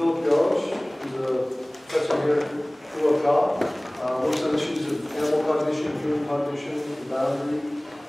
Filip Gauge, who's a professor here at UFCA. Uh, works on issues of animal cognition, human cognition, the boundary.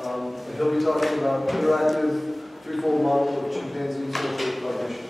Um, and he'll be talking about interactive threefold model of chimpanzee social cognition.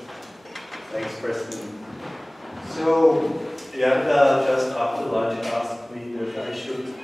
Thanks, Preston. So, Yanda just after lunch asked me that I should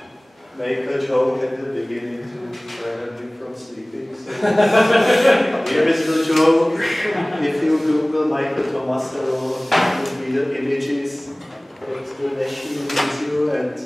make a joke at the beginning to prevent him from sleeping. So here is the joke. If you Google Michael Tomasello, you will be the images, the explanation you, and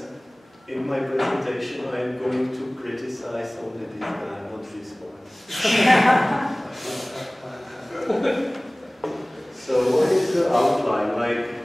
in my presentation I am going to criticize only this guy, not this one. so what is the outline? Like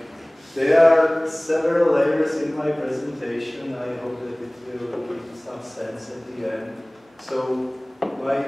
there are several layers in my presentation. I hope that it will give some sense at the end. So my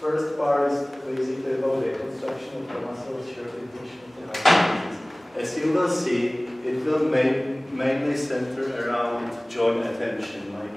first part is basically about the construction of the muscle intentional hypothesis. As you will see, it will main, mainly center around joint attention. Like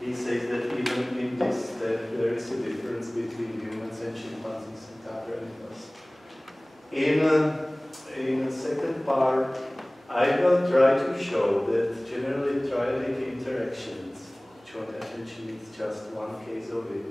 he says that even in this step there is a difference between humans and chimpanzees and other animals. In, uh, in the second part, I will try to show that generally triadic interactions, joint attention is just one case of it,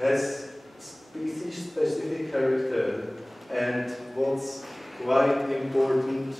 has species-specific character and what's quite important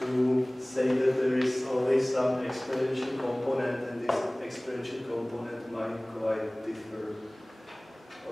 to say that there is always some experiential component and this experiential component might quite differ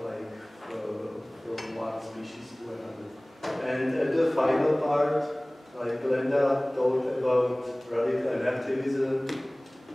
like uh, from one species to another. And at the final part, like Glenda talked about radical enactivism.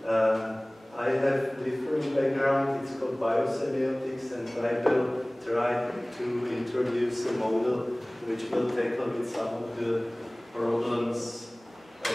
Um, I have different background, it's called biosemiotics, and I will try to introduce a model which will tackle with some of the problems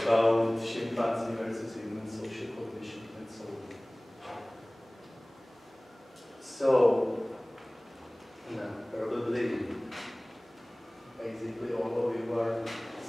about chimpanzee versus human social cognition and so on. So, no, probably, basically all of you are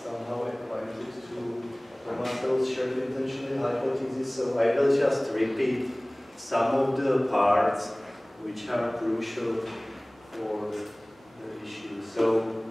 somehow acquainted to Tomasello's shared intentional hypothesis, so I will just repeat some of the parts which are crucial for the issue. So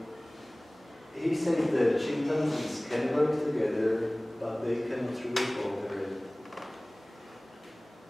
he says that chimpanzees can work together, but they cannot truly cooperate.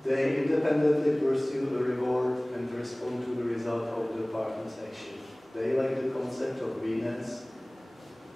They independently pursue the reward and respond to the result of the partner's action. They like the concept of Venus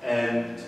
and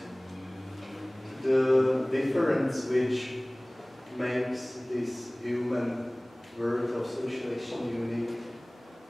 the difference which makes this human world of social action unique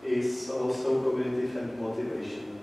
is also cognitive and motivation.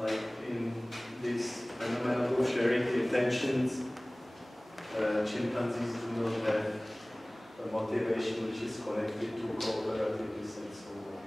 Like in this phenomenon of sharing intentions, uh, chimpanzees do not have a motivation which is connected to cooperativeness and so on.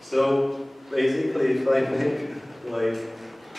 So basically, if I make like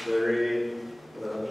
very uh,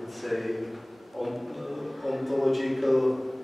would say, on, uh, ontological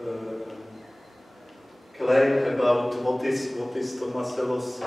uh, claim about what is what is Thomas Tomasello's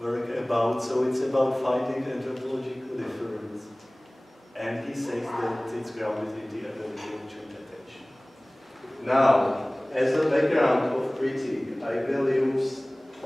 work about. So it's about finding anthropological difference, and he says that it's grounded in the joint attention. Now, as a background of critique, I will use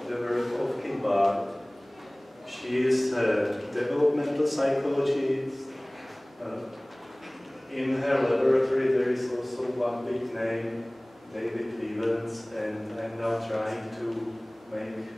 the work of Kim. She is a developmental psychologist, in her laboratory there is also one big name, David Leavens, and I'm now trying to make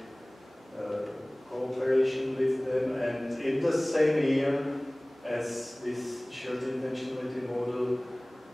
uh, cooperation with them. And in the same year as this shared intentionality model,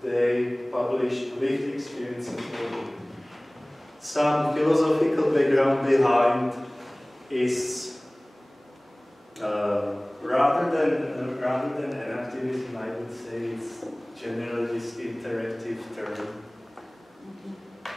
they published lived experience model. Some philosophical background behind is uh, rather than uh, rather than enactivism, I would say it's generally this interactive term.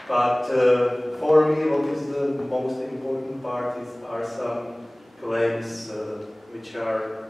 But uh, for me, what is the most important part is, are some claims uh, which are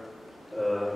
uh,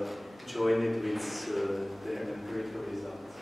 joined with uh, their empirical results.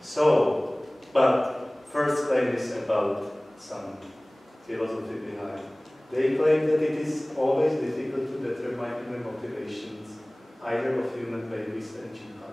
So, but first claim is about some philosophy behind. They claim that it is always difficult to determine the motivations either of human babies and chimpanzees.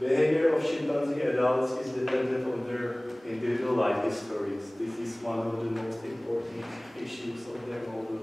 The behavior of chimpanzee adults is dependent on their individual life histories. This is one of the most important issues of their model.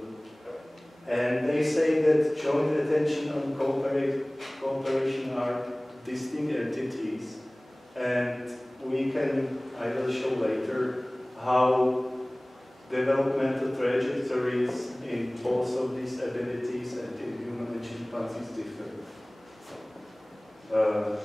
And they say that joint attention and cooperation are distinct entities. And we can, I will show later, how developmental trajectories in both of these abilities and in human and chimpanzees differ. Uh,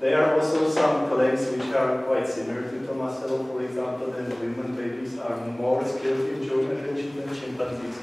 there are also some claims which are quite similar to Tomasello, for example, that women babies are more skilled in attention than chimpanzees.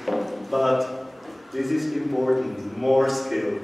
But this is important, more skilled.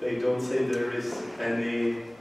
They don't say there is any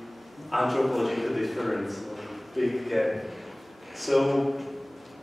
anthropological difference big gap. So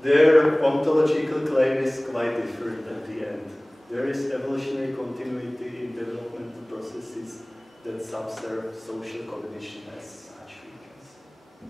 their ontological claim is quite different at the end. There is evolutionary continuity in developmental processes that subserve social cognition as such, say.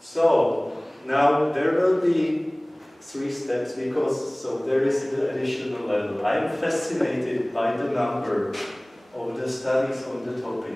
So, now there will be three steps because, so there is the additional level. I am fascinated by the number of the studies on the topic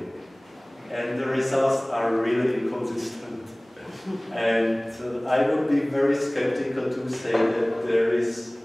and the results are really inconsistent. And I would be very skeptical to say that there is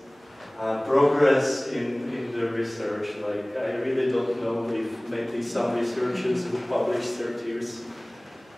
uh, progress in, in the research. Like, I really don't know if maybe some researchers who published 30 years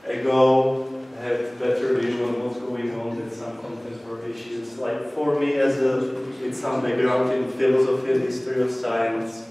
ago had better view on what's going on in some contemporary issues. Like, for me, as a, with some background in philosophy and history of science,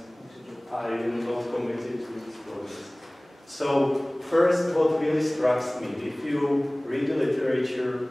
I am not committed to this process. So, first, what really strikes me, if you read the literature,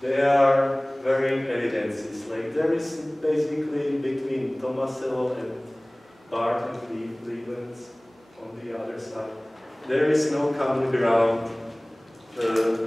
there are varying evidences. Like there is basically between Tomasello and Bard and Cleveland on the other side, there is no common ground uh,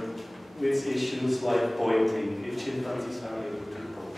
with issues like pointing, if chimpanzees are able to point.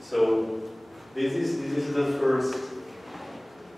So this is, this is the first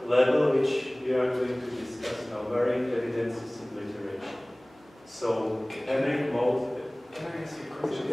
level which we are going to discuss now, varying evidences. So Henrik Moth can I ask you a question?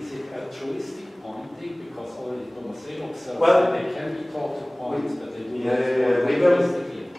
Is it altruistic pointing? Because already Tomasello observed well, that they can be taught to point, but they do yeah, not yeah, yeah. We will,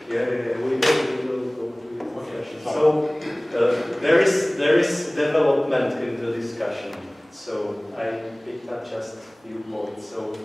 yeah, yeah, we will, we will go to it. Okay, so uh, there is there is development in the discussion. So I picked up just a few points. So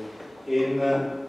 in uh,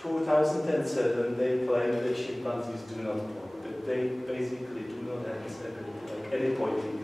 2007, they claimed that chimpanzees do not point, that they basically do not have this ability, any pointing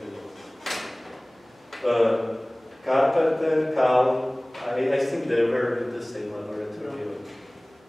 uh, Carpenter, Call, I, I think they were in the same laboratory.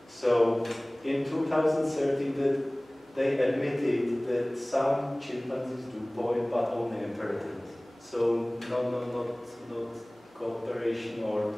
So in 2013, that they admitted that some chimpanzees do point, but only in imperative. So no, no, not, not cooperation or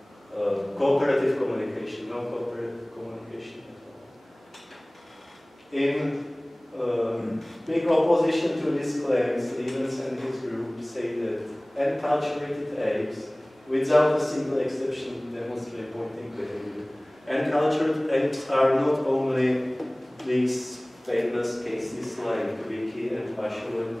uh, cooperative communication, no cooperative communication at all. In um, big opposition to these claims, Stevens and his group say that enculturated apes, without a single exception, demonstrate pointing behavior. Enculturated apes are not only these famous cases like Viki and Washoe and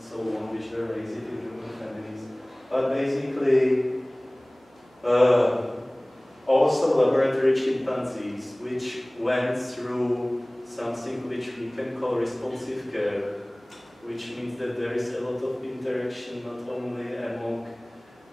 so on, which are raised in human families, but basically uh, also laboratory chimpanzees, which went through something which we can call responsive care, which means that there is a lot of interaction not only among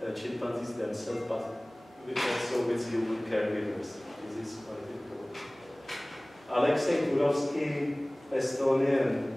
uh, chimpanzees themselves, but also with human caregivers. This is quite important. Aleksei Turovski, Estonian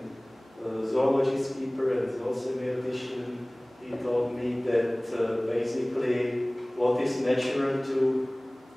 uh, zoologist keeper and zoosemiotician, he told me that uh, basically what is natural to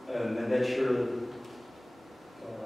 uh, natural,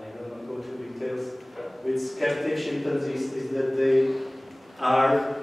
I don't to go to details, with captive chimpanzees is that they are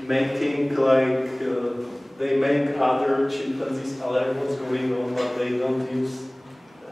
making like, uh, they make other chimpanzees aware what's going on, but they don't use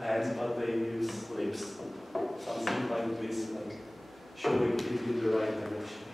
hands, but they use lips. Something like this, like showing it in the right direction.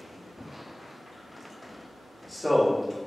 So,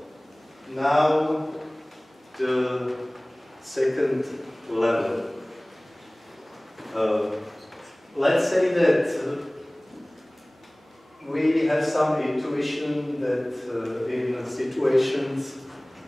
now the second level. Uh, let's say that we have some intuition that uh, in situations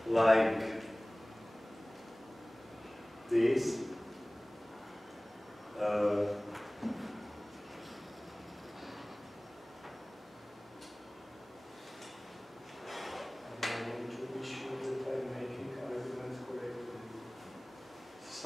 like this, uh,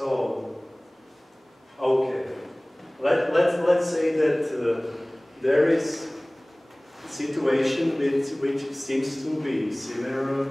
So, So, okay. Let, let's, let's say that uh, there is situation which, which seems to be similar,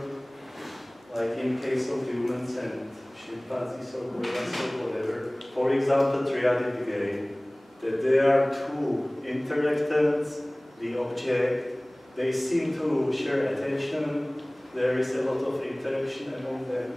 like in case of humans and chimpanzees or gorillas or whatever. For example, triadic game, that there are two interactants, the object, they seem to share attention, there is a lot of interaction among them.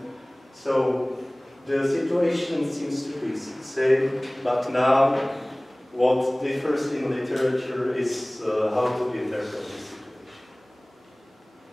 So the situation seems to be the same, but now what differs in literature is uh, how to interpret this situation.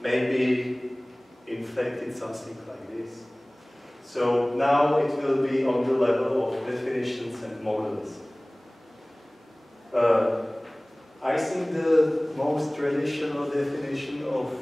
Maybe, in fact, it's something like this. So now it will be on the level of definitions and models. Uh, I think the most traditional definition of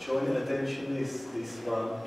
joint attention is this one,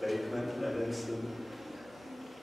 Bakeman, Adamson.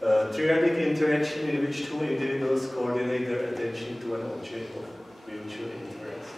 Uh, triadic interaction in which two individuals coordinate their attention to an object of mutual interest.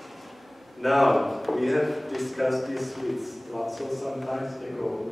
Now, we have discussed this with Lazo some times ago.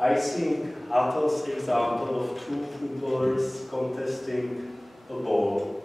I think Atol's example of two footballers contesting a ball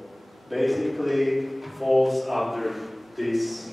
basically falls under this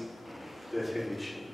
definition.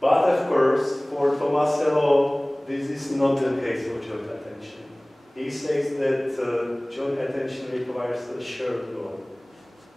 But of course, for Tomasello, this is not the case of. He says that uh, joint attention requires a shared goal,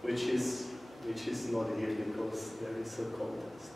which is, which is not here because there is a context.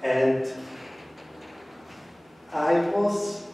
And I was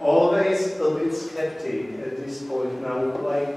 always a bit skeptic at this point now, like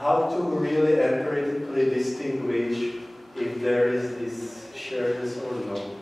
how to really empirically distinguish if there is this sharedness or no.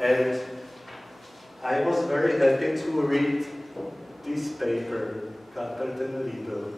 And I was very happy to read this paper, Carpenter and Liebal.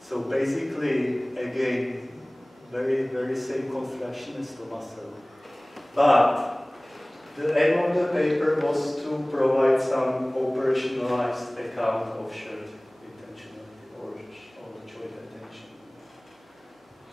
So basically, again, very, very same construction as Tomasello. But the aim of the paper was to provide some operationalized account of shared intentionality or, or joint attention.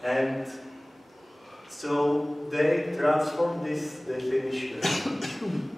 And so they transformed this definition,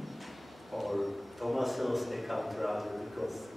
or Tomasello's account rather, because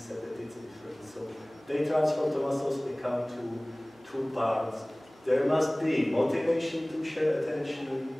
said that it's different. So they transformed Tomasello's account to two parts. There must be motivation to share attention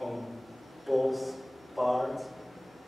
on both parts.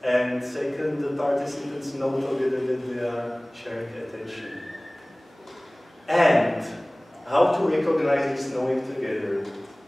And second, the participants know together that they are sharing attention. And how to recognize this knowing together?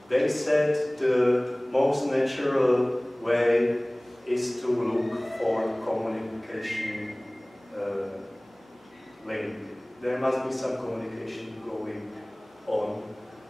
They said the most natural way is to look for communication link. There must be some communication going on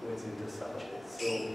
within the subject. So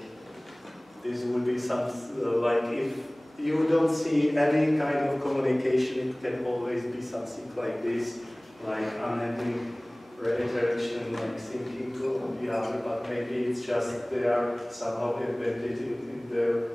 this would be some, uh, like if you don't see any kind of communication, it can always be something like this, like unending reiteration, like thinking to the other, but maybe it's just they are somehow embedded in, in their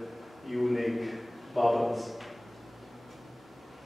unique bubbles.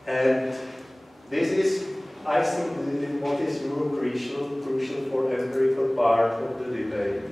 And this is, I think, what is really crucial, crucial for empirical part of the debate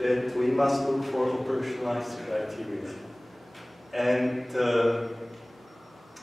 that we must look for operationalized criteria. And uh,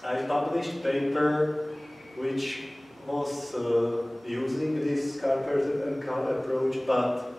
I published paper which was uh, using this Carpenter and Call approach, but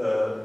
uh,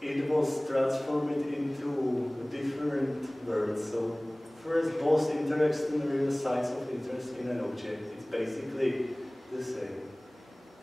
it was transformed into different words. So first, both interest and real size of interest in an object. Basically the same.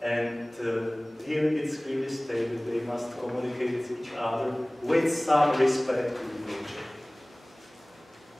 And uh, here it's clearly stated they must communicate with each other with some respect to the object.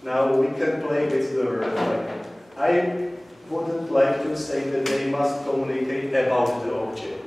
Now we can play with the word. I wouldn't like to say that they must communicate about the object.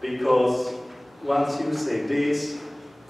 Because once you say this,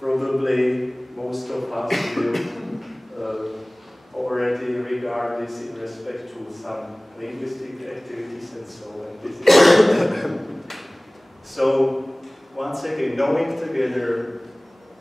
probably most of us will uh, already regard this in respect to some linguistic activities and so on. so, once again, knowing together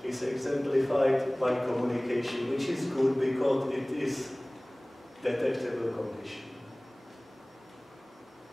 is exemplified by communication, which is good because it is detectable condition.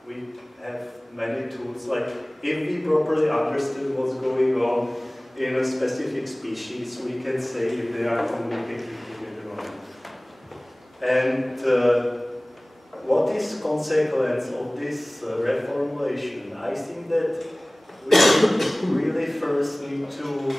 We have many tools, like if we properly understood what's going on in a specific species, we can say if they are communicating. And uh, what is consequence of this uh, reformulation, I think that we really first need to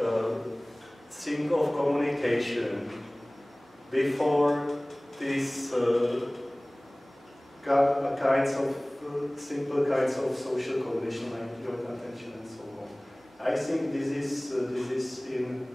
uh, think of communication before these uh, kinds of uh, simple kinds of social cognition like joint attention and so on. I think this is uh, this is in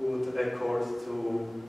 good record to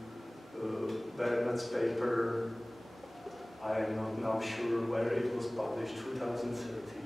Berman's paper. I am not now sure whether it was published 2013.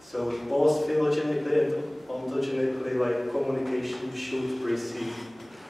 So both phylogenetically and ontogenetically, like communication should precede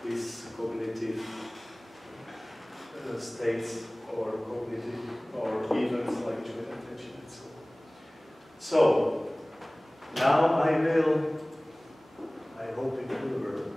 these cognitive uh, states or cognitive or events like joint attention and so on. So now I will, I hope it will work.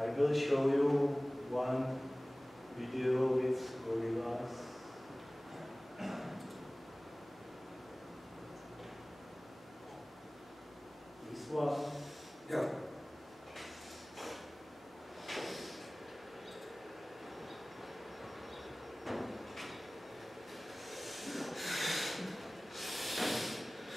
I will show you one video with gorillas. This one. Yeah.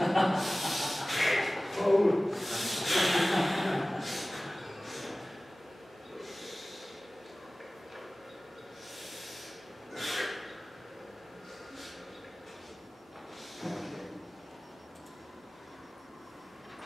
Oh.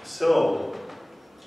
So,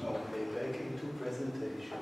okay, back into presentation.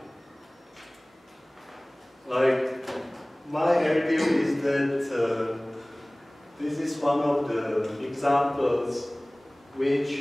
Like, my idea is that uh, this is one of the examples which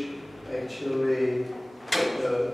actually uh,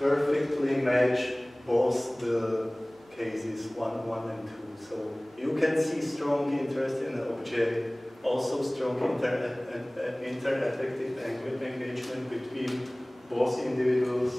perfectly match both the cases one, one and two. So you can see strong interest in the object, also strong inter uh, interaffective engagement between both individuals.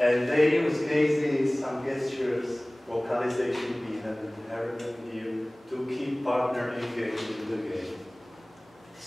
And they use gazes, some gestures, vocalization here to keep partner engaged in the game.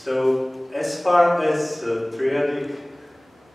So as far as uh, triadic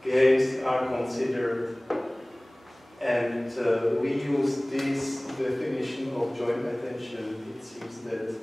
games are considered, and uh, we use this definition of joint attention, it seems that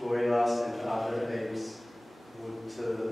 gorillas and other apes would, uh,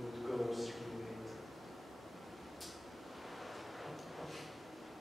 would go through it.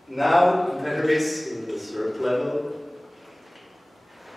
Now there is the third level,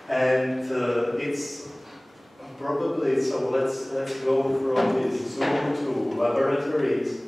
and uh, it's probably so. Let's let's go from this zoo to laboratories,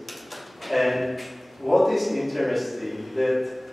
and what is interesting that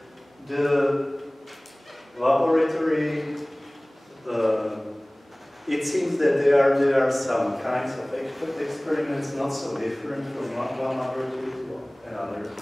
the laboratory. Uh, it seems that there are, there are some kinds of experiments not so different from one, laboratory to another,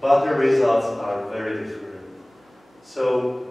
but the results are very different. So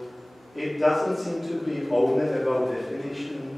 it doesn't seem to be only about definitions,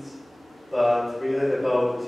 but really about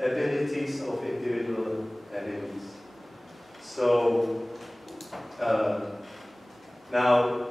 abilities of individual animals. So uh, now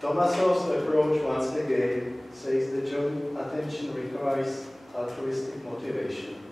Tomasello's approach once again says that joint attention requires altruistic motivation.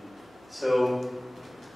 So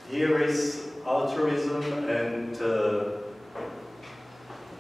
here is altruism and uh,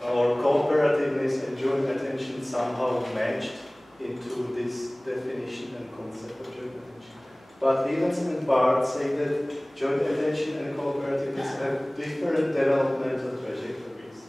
or cooperativeness and joint attention somehow matched into this definition and concept of joint attention. But Leavens and Bard say that joint attention and cooperativeness have different developmental trajectories.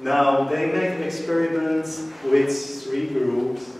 Now, they make experiments with three groups.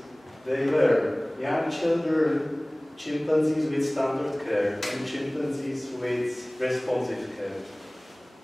They were young children, chimpanzees with standard care, and chimpanzees with responsive care.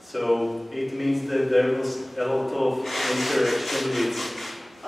So it means that there was a lot of interaction with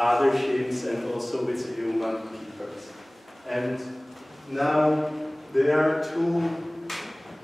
other chimps and also with human keepers. And Now, there are two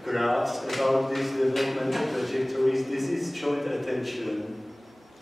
graphs about these development trajectories. This is joint attention.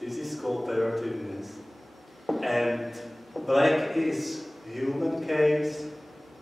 This is cooperativeness. And black is human case,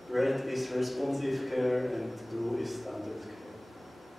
red is responsive care, and blue is standard care.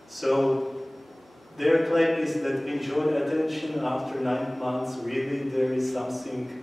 So their claim is that in joint attention after nine months, really there is something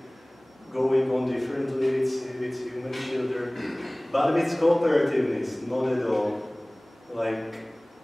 going on differently with, with human children. But with cooperativeness, not at all. Like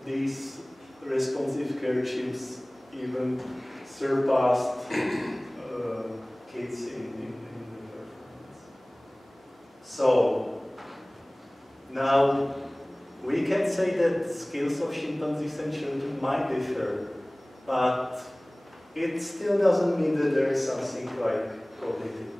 these responsive care chips even surpassed uh, kids in, in, in the performance. So now we can say that skills of chimpanzees and children might differ, but it still doesn't mean that there is something like cognitive.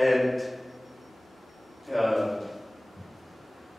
And uh,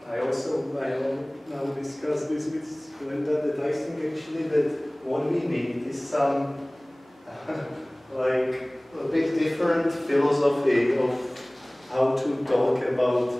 I also I now discuss this with Linda that I think actually that what we need is some like a bit different philosophy of how to talk about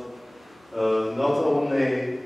uh, not only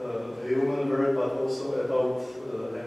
uh, human world but also about uh,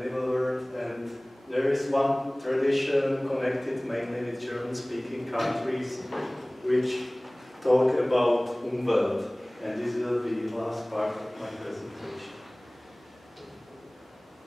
there is one tradition connected mainly with German-speaking countries which talk about Umwelt, and this will be the last part of my presentation.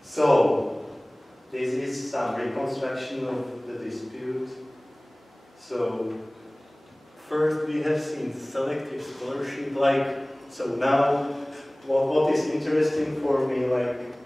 So, this is some reconstruction of the dispute. So, first we have seen selective scholarship, like, so now what, what is interesting for me, like,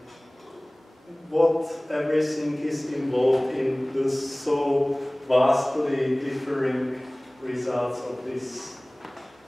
what everything is involved in the so vastly differing results of this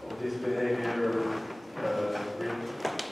of this behavior, uh,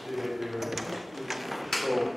behavior. So,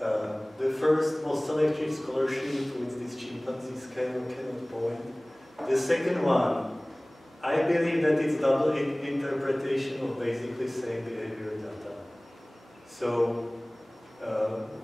uh, the first was selective scholarship with this chimpanzees can, cannot point. The second one, I believe that it's double in interpretation of basically same behavior data. So,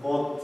what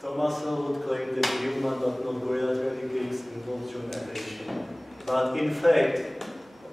Thomas would claim that human but not gorilla training games involve joint attention. But in fact,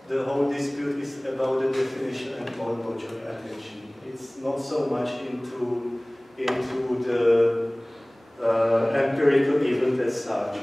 the whole dispute is about the definition and monoculture attention. It's not so much into, into the uh, empirical event as such.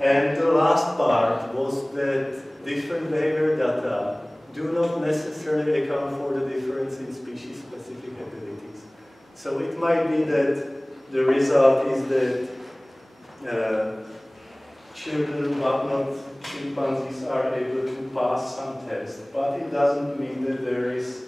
And the last part was that different behavior data do not necessarily account for the difference in species-specific abilities. So it might be that the result is that uh, children but not chimpanzees are able to pass some tests, but it doesn't mean that there is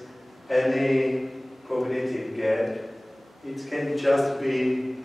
any cognitive gap. It can just be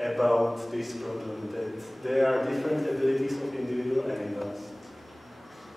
about this problem that there are different abilities of individual animals.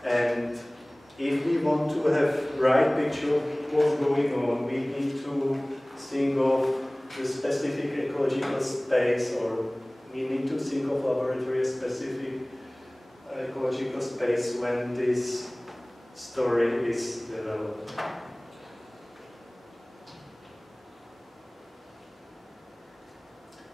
And if we want to have right picture of what's going on, we need to think of the specific ecological space or we need to think of laboratory specific ecological space when this story is developed.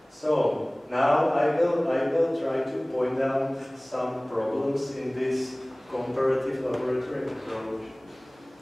So now I will I will try to point out some problems in this comparative laboratory approach.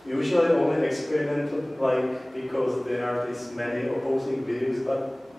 Usually only experimental like because there are these many opposing views, but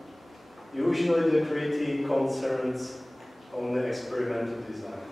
usually the critique concerns only experimental design.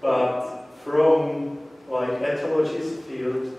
But from like ethologist field,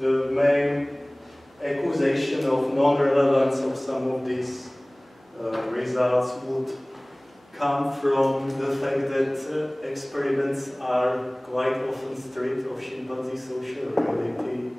the main accusation of non-relevance of some of these uh, results would come from the fact that uh, experiments are quite often stripped of chimpanzee social reality.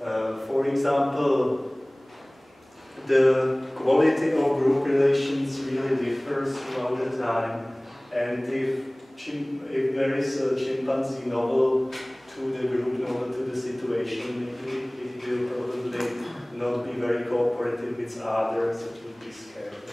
Uh, for example, the quality of group relations really differs throughout the time, and if, if there is a chimpanzee novel to the group, novel to the situation, it, it will probably not be very cooperative with others, it will be scared.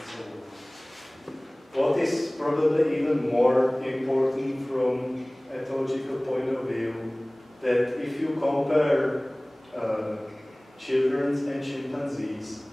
What is probably even more important from ethological point of view, that if you compare uh, children and chimpanzees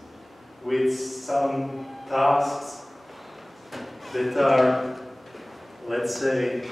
with some tasks that are let's say,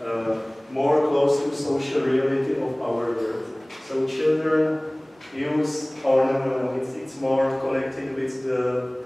uh, more close to social reality of our world. So children use, or no, no, no, it's, it's more connected with the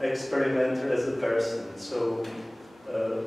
experimenter as a person. So uh,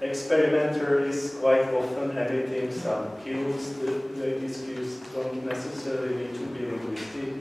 experimenter is quite often emitting some cues. The, the, these cues don't necessarily need to be linguistic.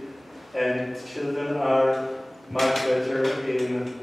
And children are much better in,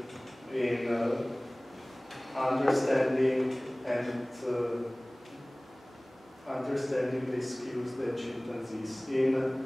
in uh, understanding and uh, understanding these cues than chimpanzees. In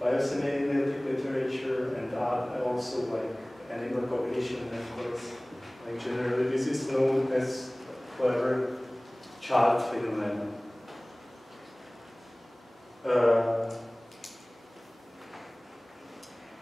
biosemiotic literature and uh, also like animal cognition networks, like generally this is known as clever child phenomenon. Uh,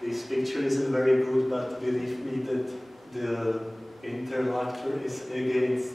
this picture isn't very good, but believe me that the interlocutor is against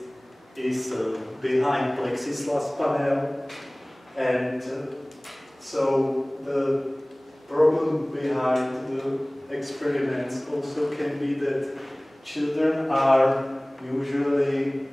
is uh, behind plexiglass panel and uh, so the problem behind the experiments also can be that children are usually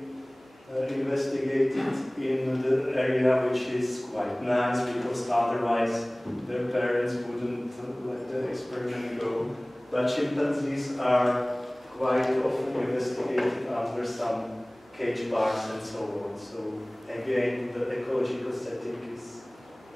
uh, investigated in the area which is quite nice because otherwise their parents wouldn't let the experiment go. But chimpanzees are quite often investigated under some cage bars and so on. So again, the ecological setting is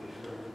different.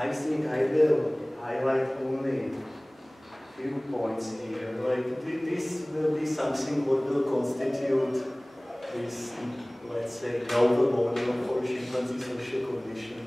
I think I will highlight only few points here. Like this will be something what will constitute this, let's say, novel model for chimpanzee social condition.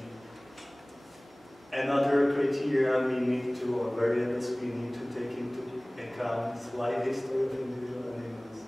Another criteria we need to, or variables we need to take into account is life history of individual animals.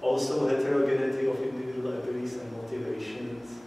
Also heterogeneity of individual abilities and motivations.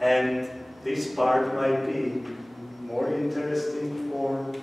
And this part might be more interesting for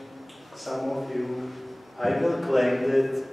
some of you. I will claim that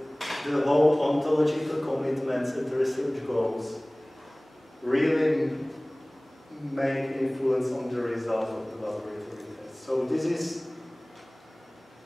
the whole ontological commitments and research goals really make influence on the result of the laboratory test. So this is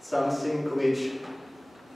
something which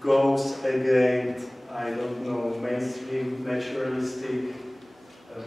goes against, I don't know, mainstream naturalistic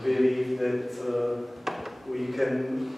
belief that uh, we can,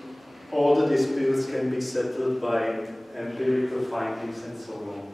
all the disputes can be settled by empirical findings and so on.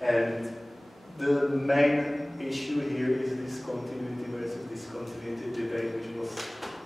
And the main issue here is discontinuity versus discontinuity debate, which was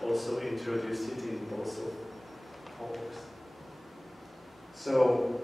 also introduced in both of. So,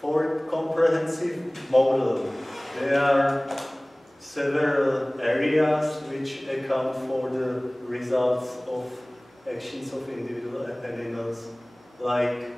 for comprehensive model, there are several areas which account for the results of actions of individual animals, like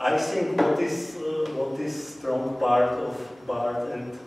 I think what is uh, what is strong part of Bard and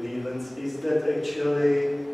Leavens is that actually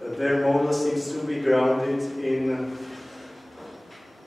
their model seems to be grounded in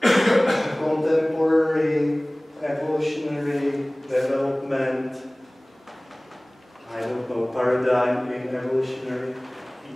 contemporary evolutionary development, I don't know, paradigm in evolutionary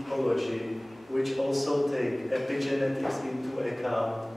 ecology, which also take epigenetics into account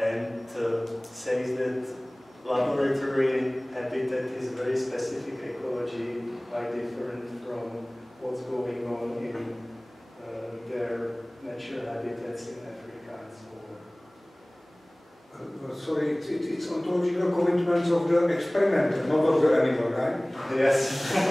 and uh, says that laboratory habitat is a very specific ecology, quite different from what's going on in uh, their natural habitats in Africa and so on. Uh, sorry, it's, it's, it's ontological commitments of the experimenter, not of the animal, right? Yes.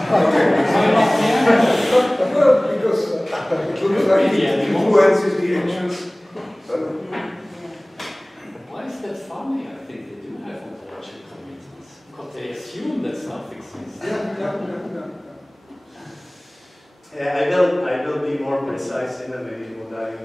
well, because uh, it looks like it influences the actions. Why is that funny? I think they do have ontological commitments. Because they assume that stuff exists. Yeah, yeah, yeah, yeah. Yeah, I will, I will be more precise in a minute what I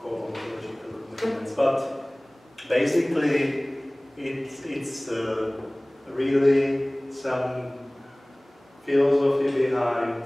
call ontological commitments, but basically it's, it's uh, really some philosophy behind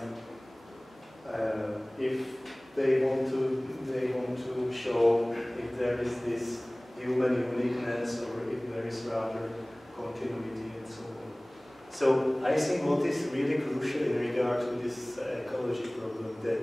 uh, if they want to they want to show if there is this human uniqueness or if there is rather continuity and so on. So I think what is really crucial in regard to this uh, ecology problem that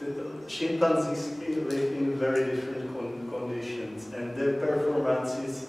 the chimpanzees live in very different con conditions and their performances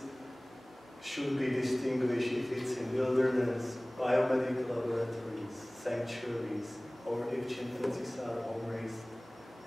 should be distinguished if it's in wilderness, biomedical laboratories, sanctuaries, or if chimpanzees are home raised.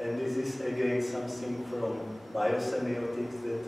And this is again something from biosemiotics that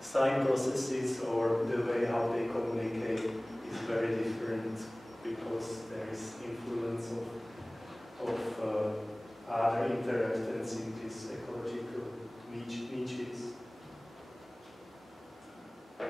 sign processes or the way how they communicate is very different because there is influence of, of uh, other interactants in these ecological niche, niches.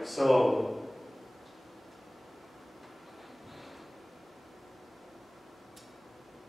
So,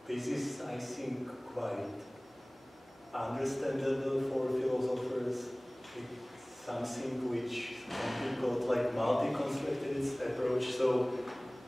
this is, I think, quite understandable for philosophers. It's something which can be called like multi-constructivist approach. So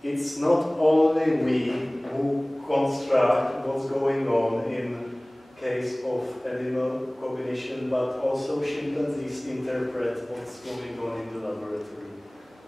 it's not only we who construct what's going on in case of animal cognition, but also chimpanzees interpret what's going on in the laboratory.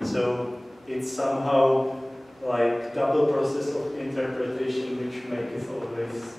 So it's somehow like double process of interpretation which makes it always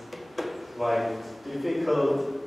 quite difficult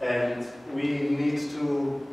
and we need to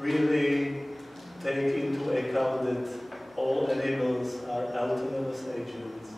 really take into account that all animals are autonomous agents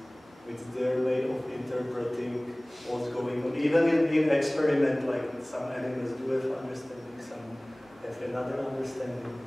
with their way of interpreting what's going on. Even in, in experiment, like some animals do have understanding, some have another understanding.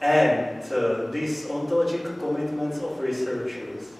And uh, these ontological commitments of researchers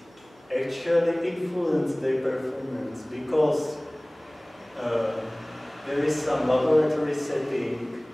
actually influence their performance because uh, there is some laboratory setting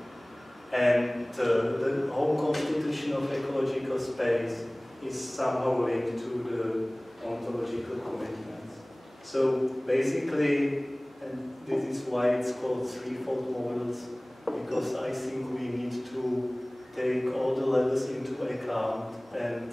and uh, the whole constitution of ecological space is somehow linked to the ontological commitments. So basically, and this is why it's called threefold models, because I think we need to take all the levels into account and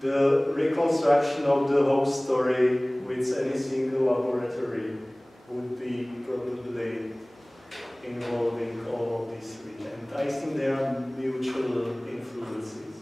the reconstruction of the whole story with any single laboratory would be probably involving all of these three. And I think there are mutual influences.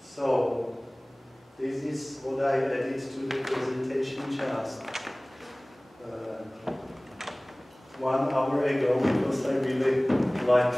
So, this is what I added to the presentation just one hour ago because I really liked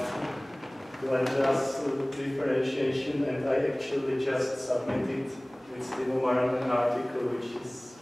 Glenda's uh, differentiation and I actually just submitted with Timo Maran an article which is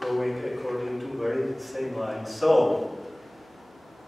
going according to very same line. So,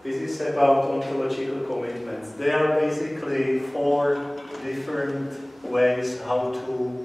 this is about ontological commitments. There are basically four different ways how to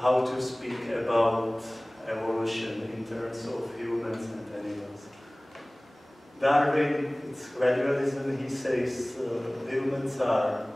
how to speak about evolution in terms of humans. Darwin, it's gradualism, he says uh, humans are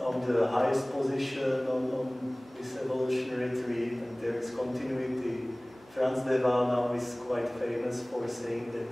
on the highest position on, on this evolutionary tree and there is continuity. Frans de Waal now is quite famous for saying that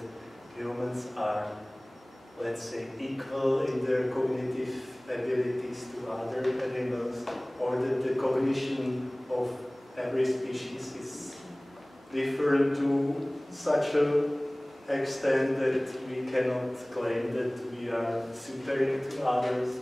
humans are, let's say, equal in their cognitive abilities to other animals, or that the cognition of every species is different to such a extent that we cannot claim that we are superior to others.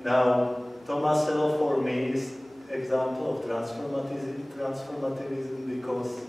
Now, Tomasello for me is example of transformativism, transformativism because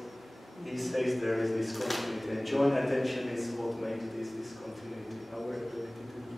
he says there is discontinuity. And joint attention is what makes this discontinuity, our ability to do.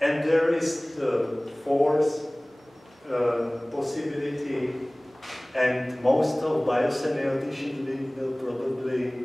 And there is the fourth uh, possibility, and most of biosemiotics will probably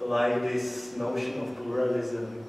like this notion of pluralism.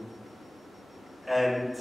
And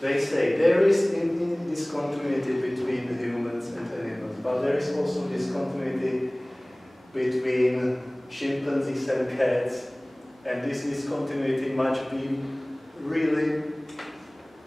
they say there is in, in discontinuity between humans and animals, but there is also discontinuity between chimpanzees and cats, and this discontinuity must be really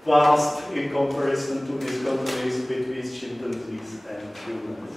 vast in comparison to discontinuities between chimpanzees and humans.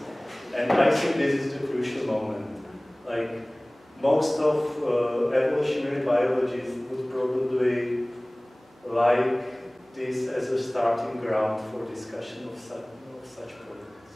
And I think this is the crucial moment. Like most of uh, evolutionary biologists would probably like this as a starting ground for discussion of such, of such problems.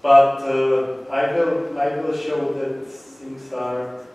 But uh, I, will, I will show that things are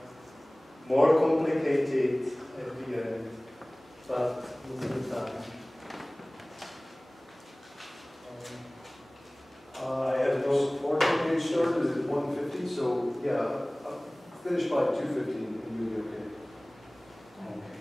more complicated at the end, but with the time. Uh, I have no fourteen page start, is it one fifty, so, yeah, I'll finish by two fifteen, and you'll be okay. Okay.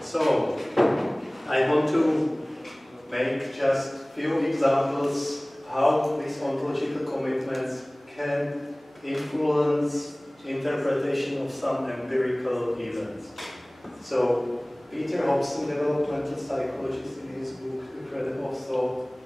So, I want to make just few examples how these ontological commitments can influence interpretation of some empirical events. So, Peter Hobson, developmental psychologist in his book, of Thought,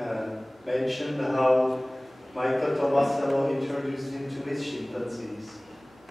uh, mentioned how Michael Tomasello introduced him to his chimpanzees.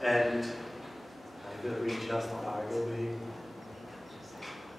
And I will read just arguably.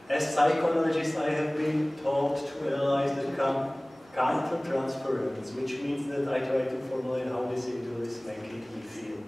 As psychologist, I have been taught to analyze the counter-transference, which means that I try to formulate how this individual is making me feel.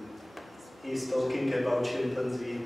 He's talking about chimpanzee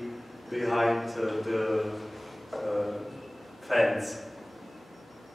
behind uh, the uh, fence.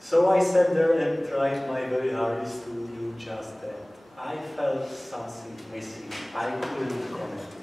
So I sat there and tried my very hardest to do just that. I felt something missing. I couldn't connect.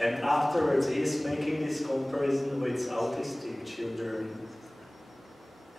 And afterwards, he's making this comparison with autistic children.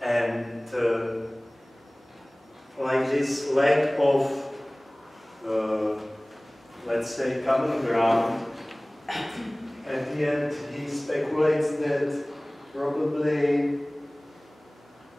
And uh, like this lack of, uh, let's say, common ground. At the end, he speculates that probably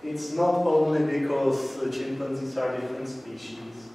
it's not only because chimpanzees are different species,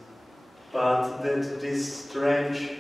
but that this strange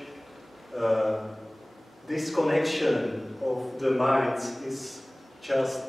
uh, disconnection of the minds is just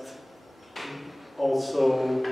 also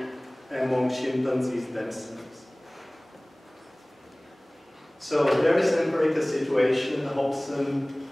among chimpanzees themselves. So there is an empirical situation. Hobson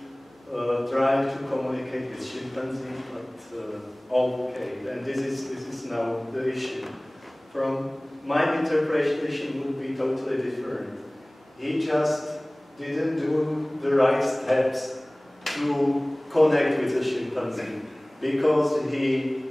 uh, tried to communicate with chimpanzee, but uh, okay, and this is this is now the issue. From my interpretation would be totally different. He just didn't do the right steps to connect with the chimpanzee because he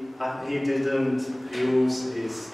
he didn't use his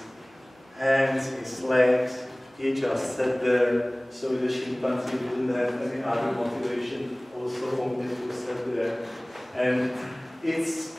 hands, his legs. He just sat there, so the chimpanzee didn't have any other motivation, also only to sit there. And it's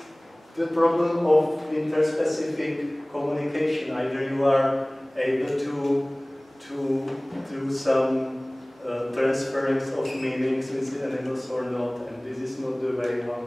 the problem of interspecific communication. Either you are able to, to do some uh, transference of meanings with animals or not, and this is not the way how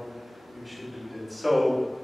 you should do that. So,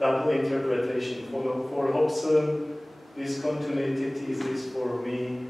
double interpretation. For, for Hobson, this continuity thesis for me,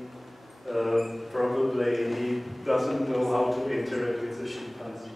uh, probably he doesn't know how to interact with the chimpanzee.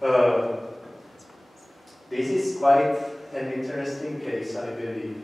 Uh, this is quite an interesting case, I believe.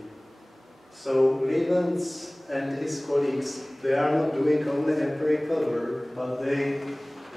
So Leavens and his colleagues, they are not doing only empirical work, but they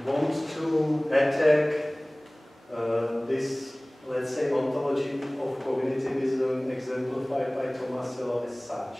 want to attack uh, this, let's say, ontology of cognitivism exemplified by Tomasello as such.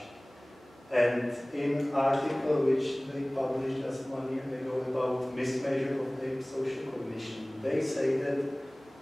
And in article which they published just one year ago about mismeasure of ape social cognition, they say that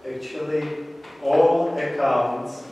actually all accounts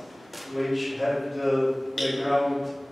which have the background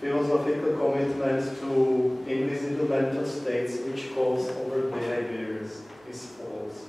philosophical commitment to invisible mental states which cause overt behaviors is false.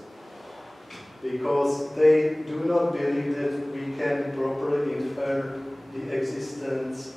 Because they do not believe that we can properly infer the existence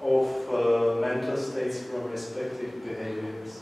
of uh, mental states from respective behaviors.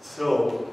So,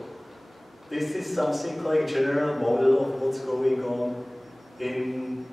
this is something like general model of what's going on in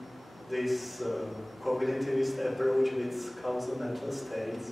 this uh, cognitivist approach with causal mental states.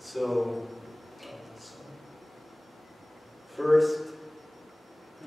So, first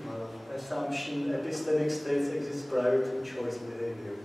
uh, assumption, epistemic states exist prior to choice behavior.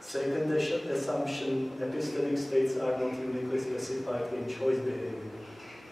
Second assumption, epistemic states are not uniquely specified in choice behavior.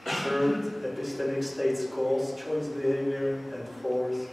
Third, epistemic states cause choice behavior. And fourth,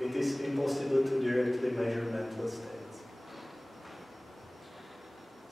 it is impossible to directly measure mental states.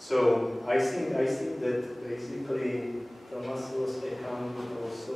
So I think I think that basically Tomasello's account would also,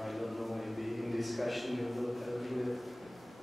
I don't know, maybe in discussion you will tell me that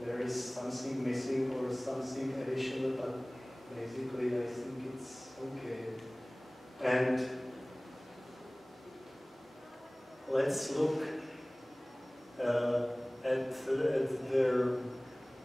there is something missing or something additional, but basically I think it's okay. And let's look uh, at, at their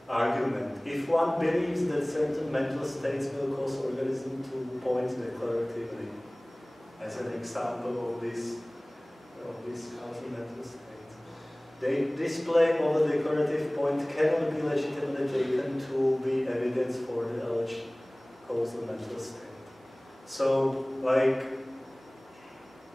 argument. If one believes that certain mental states will cause organism to point declaratively, as an example of this, of this causal mental state, they display of the declarative point cannot be legitimately taken to be evidence for the alleged causal mental state. So, like,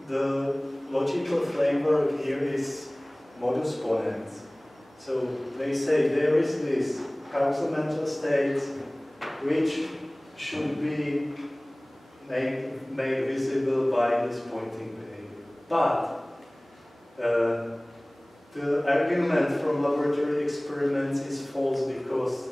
the logical framework here is modus ponens. So they say there is this causal mental state which should be made, made visible by this pointing behavior. But uh, the argument from laboratory experiments is false because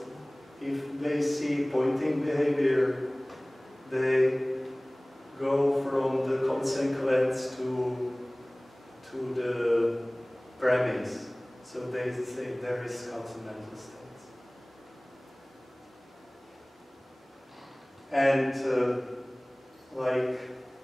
if they see pointing behavior, they go from the consequence to, to the premise. So they say there is causal mental states. And uh, like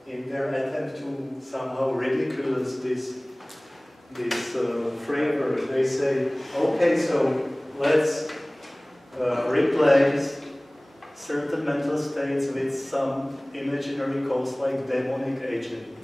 in their attempt to somehow ridiculous this this uh, framework, they say, okay, so let's uh, replace certain mental states with some imaginary cause like demonic agent.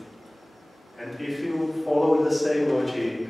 And if you follow the same logic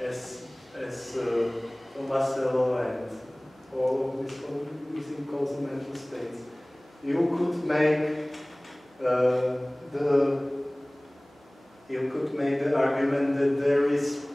as, as uh, Tomasello and all of these causal mental states, you could make uh, the you could make the argument that there is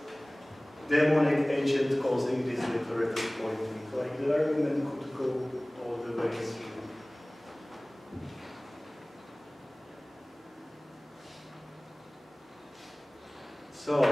demonic agent causing this declarative pointing. Like the argument could go all the way through. So,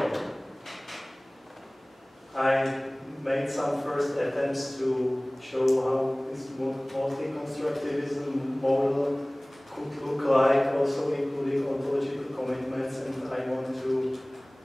I made some first attempts to show how this multi-constructivism model could look like, also including ontological commitments, and I want to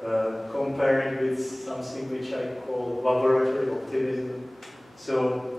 uh, compare it with something which I call laboratory optimism. So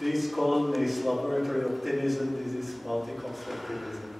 this column is laboratory optimism, this is multi-constructivism.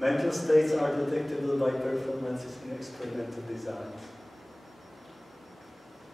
Mental states are detectable by performances in experimental designs.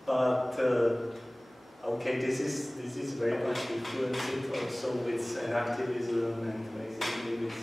But uh, okay, this is this is very much influenced also with enactivism and basically with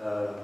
uh,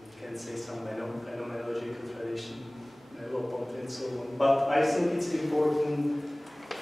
you can say some phenomenological tradition, and so on. But I think it's important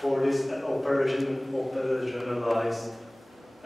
for this operation operationalized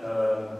uh,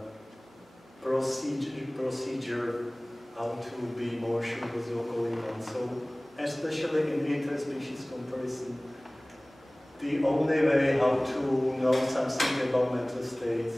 procedure procedure how to be more sure what's going on. So especially in interspecies comparison, the only way how to know something about mental states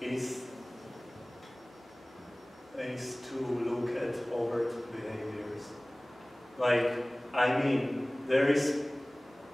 is is to look at overt behaviors. Like, I mean, there is,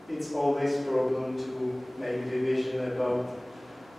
it's always problem to make division about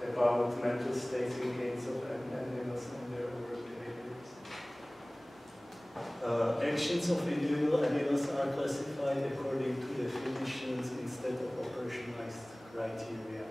about mental states in case of animals and their overt behaviors. Uh, actions of individual animals are classified according to definitions instead of criteria.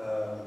Uh,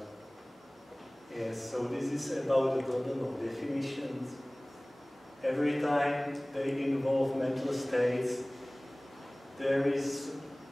yes, so this is about the problem of definitions. Every time they involve mental states, there is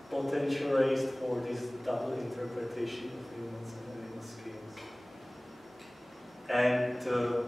potential raised for this double interpretation of humans and animal skills. And uh,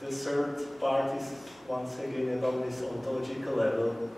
the third part is once again about this ontological level.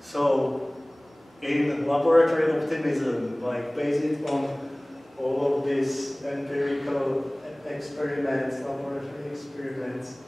So in laboratory optimism, like based on all of these empirical experiments, laboratory experiments,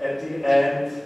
at the end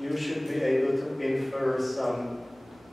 you should be able to infer some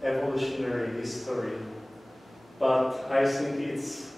evolutionary history. But I think it's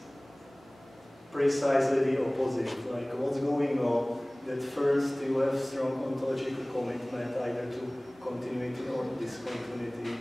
precisely the opposite. Like what's going on, that first you have strong ontological commitment either to continuity or discontinuity.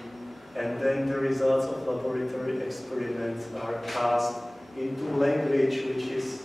And then the results of laboratory experiments are cast into language which is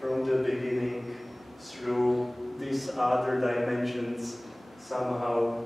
from the beginning through these other dimensions somehow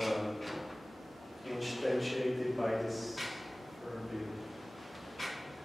uh, instantiated by this verb.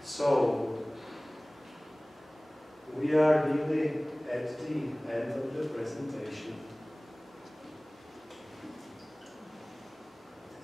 So, we are nearly at the end of the presentation.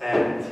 And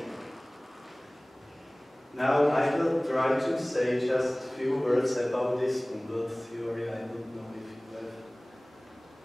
now I will try to say just a few words about this Umwelt theory. I don't know if you have,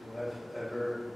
you have ever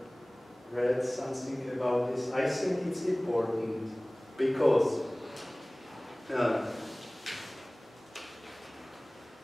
read something about this. I think it's important because uh,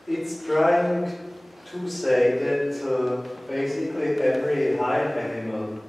it's trying to say that uh, basically every high animal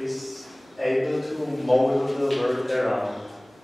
is able to model the world around,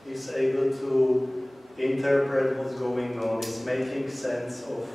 is able to interpret what's going on, is making sense of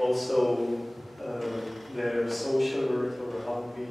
also uh, their social world or how we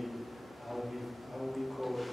how we how we call it.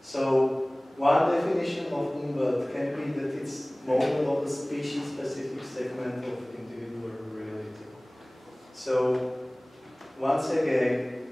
So one definition of Umwelt can be that it's model of a species-specific segment of individual reality. So once again,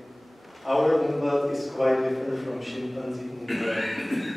our Umwelt is quite different from chimpanzee Umwelt.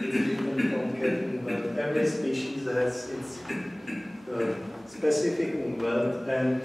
it's different from cat Umwelt. Every species has its uh, specific Umwelt and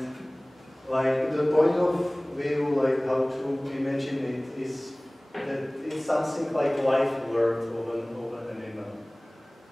like the point of view, like how to imagine it is that it's something like life world of an, of an animal.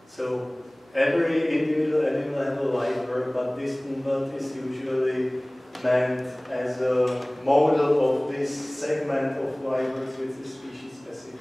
So every individual animal has a life world, but this Umwelt is usually meant as a model of this segment of life with is species specific.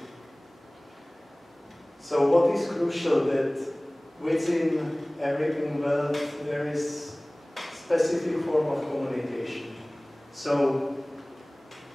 So what is crucial that within every Umwelt there is specific form of communication. So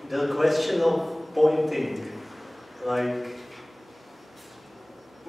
the question of pointing, like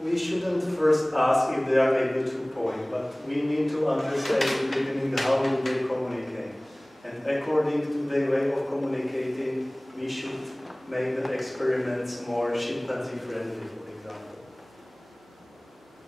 we shouldn't first ask if they are able to point, but we need to understand in the beginning how they communicate. And according to their way of communicating, we should make the experiments more chimpanzee friendly, for example.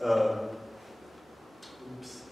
Uh, oops.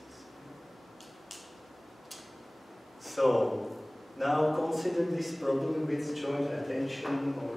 So, now consider this problem with joint attention or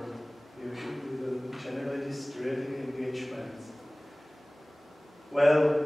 do the generally distributed engagement. Well,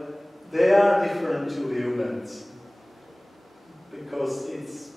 they are different to humans because it's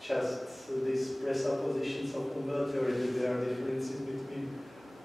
just these presuppositions of Umwelt theory there are differences between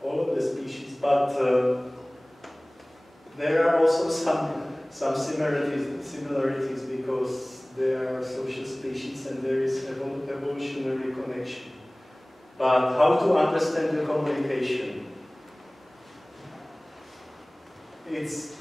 all of the species, but uh, there are also some some similarities similarities because they are social species and there is evol evolutionary connection. But how to understand the communication? It's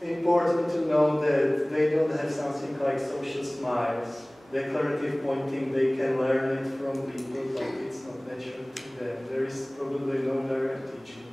important to know that they don't have something like social smiles, declarative pointing, they can learn it from people, but it's not natural to them. There is probably no direct teaching.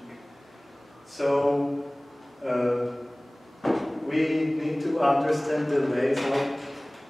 So, uh, we need to understand the ways how,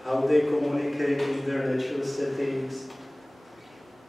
how they communicate in their natural settings.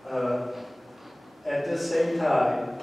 Uh, at the same time,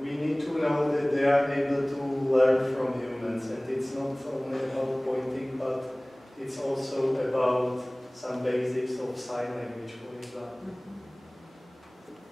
we need to know that they are able to learn from humans, and it's not only about pointing, but it's also about some basics of sign language, for example.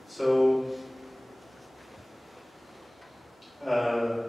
So, uh,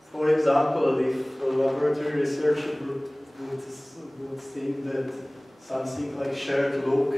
for example, if a laboratory researcher would, would, think that something like shared look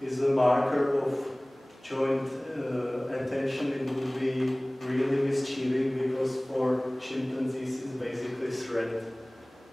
is a marker of joint uh, attention, it would be really mischieving because for chimpanzees.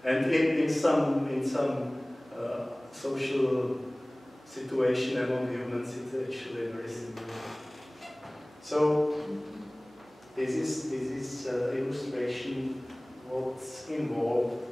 And in, in some, in some uh, social situation among humans, it's actually very similar. So this is, this is uh, illustration what's involved.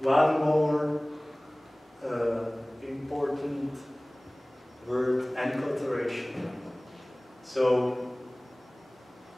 One more uh, important word, enculturation. So,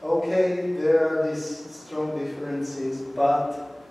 okay, there are these strong differences, but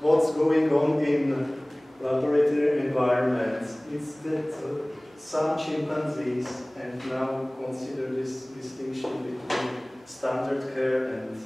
what's going on in laboratory environments is that uh, some chimpanzees, and now consider this distinction between standard care and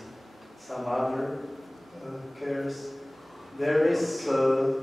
some other uh, cares, there is uh,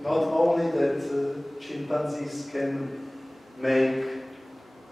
not only that uh, chimpanzees can make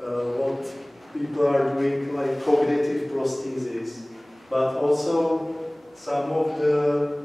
uh, what people are doing like cognitive prosthesis, but also some of the,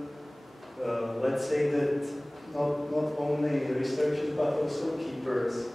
uh, let's say that not, not only researchers but also keepers,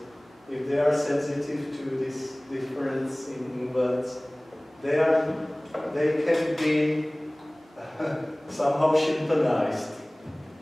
if they are sensitive to this difference in words, they are they can be somehow chimpanized,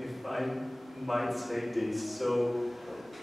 if I might say this. So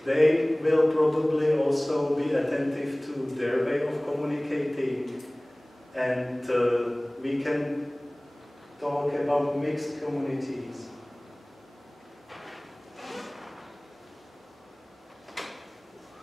they will probably also be attentive to their way of communicating and uh, we can talk about mixed communities.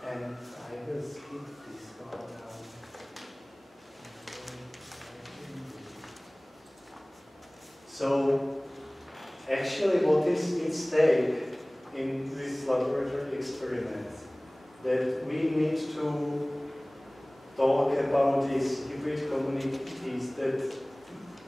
And I will skip this one now. So, actually what is at stake in this laboratory experiment? That we need to talk about these hybrid communities that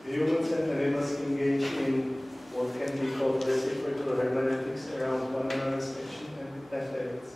humans and animals engage in what can be called reciprocal hermeneutics around one another's action and effects.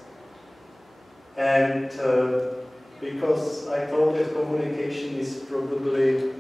And uh, because I thought that communication is probably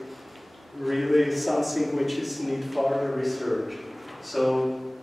really something which is need further research. So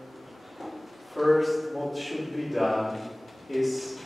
first what should be done is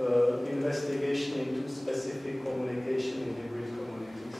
uh, investigation into specific communication in hybrid communities.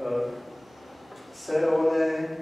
Uh, Cerone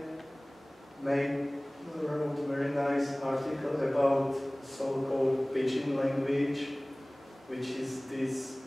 made wrote a very nice article about so-called pidgin language, which is this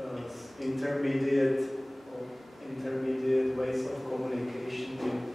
uh, intermediate or intermediate ways of communication in,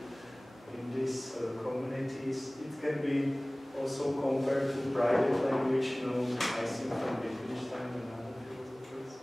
in these uh, communities. It can be also compared to private language known, I think, from Wittgenstein and other philosophers.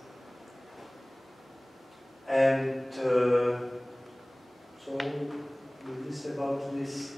And uh, so, this is about this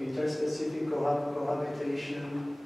interspecific cohab cohabitation,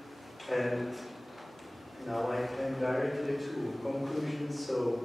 and now I came directly to conclusions. So,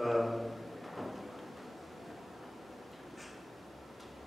um,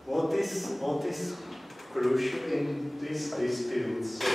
what is what is crucial in this disputes? So,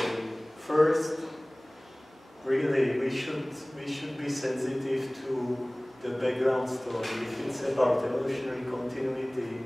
first, really, we should we should be sensitive to the background story. If it's about evolutionary continuity,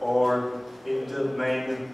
or the main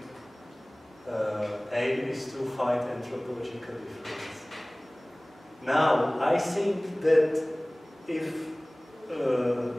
uh, aim is to find anthropological difference. Now, I think that if uh,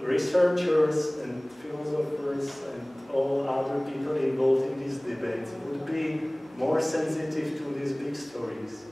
researchers and philosophers and all other people involved in these debates would be more sensitive to these big stories,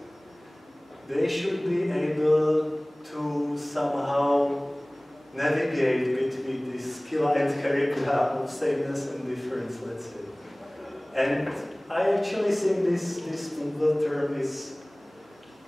they should be able to somehow navigate between this Scylla and Charybdis of sameness and difference, let's say. And I actually think this, this novel term is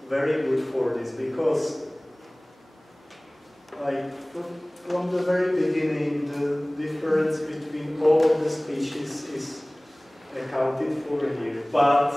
very good for this because like from the very beginning the difference between all the species is accounted for here. But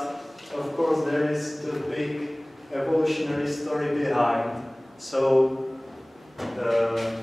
of course there is the big evolutionary story behind. So uh,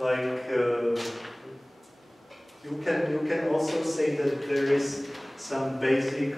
like uh, you can you can also say that there is some basic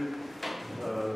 uh,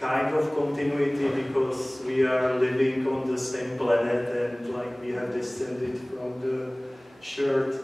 kind of continuity because we are living on the same planet and like we have descended from the shared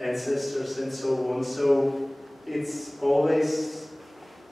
ancestors and so on. So it's always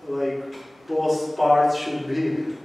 like both parts should be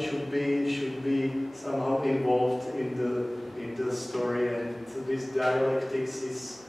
should be should be somehow involved in the in the story and this dialectics is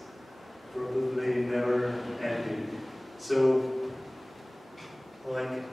probably never ending. So like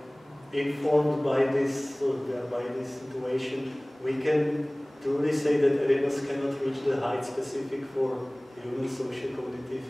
informed by this uh, by this situation we can truly say that animals cannot reach the height specific for human social cognitive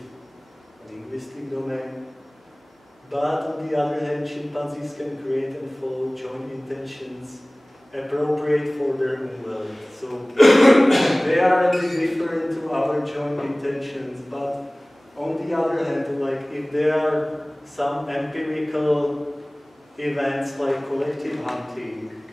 linguistic domain. But on the other hand, chimpanzees can create and follow joint intentions appropriate for their movement. So they are a bit different to our joint intentions, but on the other hand, like if there are some empirical events like collective hunting,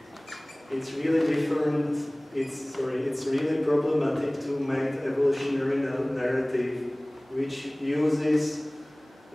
it's really different, it's, sorry, it's really problematic to make evolutionary narrative which uses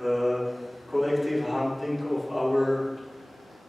uh, collective hunting of our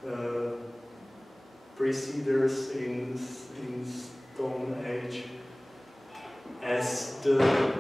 uh, preceders in, in Stone Age as the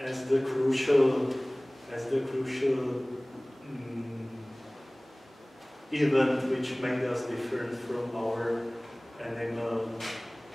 as the crucial as the crucial um, event which made us different from our animal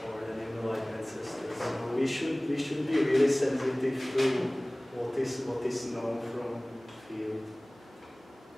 or animal-like ancestors. So we should we should be really sensitive to what is what is known from the field.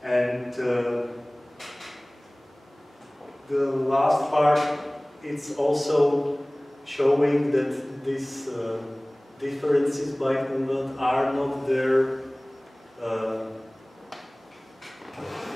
And uh, the last part, it's also showing that these uh, differences by Umwelt are not there uh,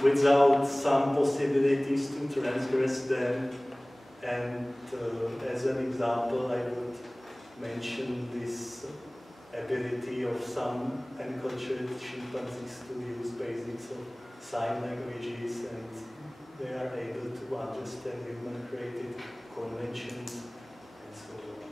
without some possibilities to transgress them. And uh, as an example, I would mention this ability of some enculturated chimpanzees to use basics of sign languages and they are able to understand human created conventions and so on.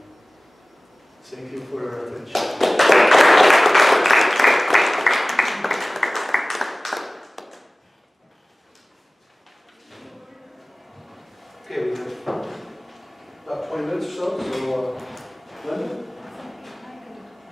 Thank you for your attention. Okay, we have about 20 minutes or so, so, uh, Glenn?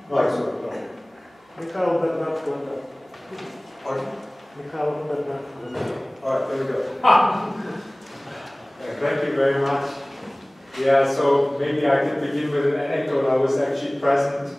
Right, so, right. Mikhail Bernat Pardon? Mikhail Bernat All right, there we go. Uh, Thank you very much. Yeah, so maybe I can begin with an anecdote. I was actually present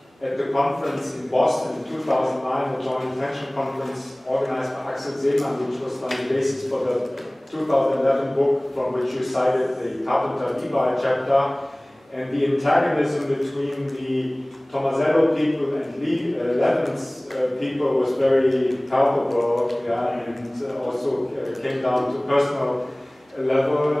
at the conference in Boston in 2009, a Joint Intention Conference organized by Axel Seemann, which was the basis for the 2011 book from which you cited the Carpenter Liebal chapter. And the antagonism between the Tomasello people and Lee, uh, Leavens' uh, people was very palpable, yeah, and uh, also uh, came down to personal level.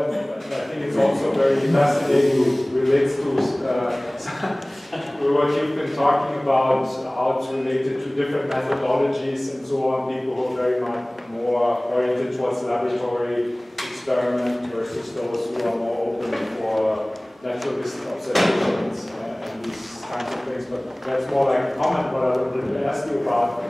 I think it's also very fascinating, relates to uh, what you've been talking about, how it's related to different methodologies and so on, people who are very much more oriented towards laboratory experiment versus those who are more open for naturalistic observations and these kinds of things. But that's more like a comment. What I wanted to ask you about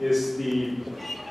is the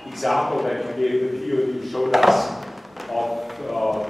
example that you gave, the video you showed us of uh,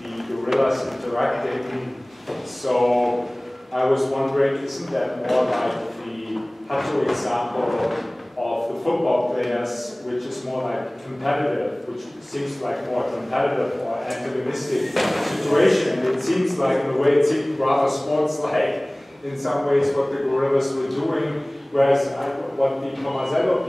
the gorillas interacting. So I was wondering, isn't that more like the Hato example of the football players, which is more like competitive, which seems like more competitive or antagonistic situation. And it seems like, in a way, it seemed rather sports-like in some ways what the gorillas were doing, whereas I, what the Tomasello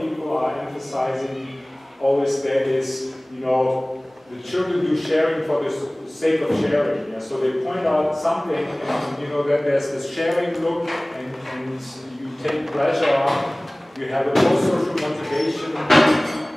people are emphasizing always there is, you know, the children do sharing for the sake of sharing. Yeah? So they point out something, and you know that there's this sharing look, and, and you take pleasure you have a pro-social motivation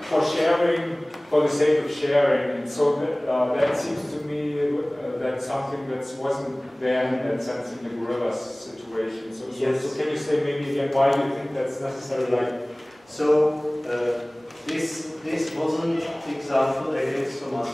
for sharing for the sake of sharing. And so that, uh, that seems to me uh, that's something that wasn't there in that sense in the gorillas situation. So, so, Yes. so can you say maybe again why you think that's necessary? Like, So uh, this this wasn't example against Thomas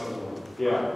yeah,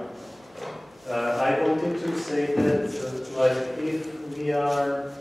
Uh, I wanted to say that uh, like if we are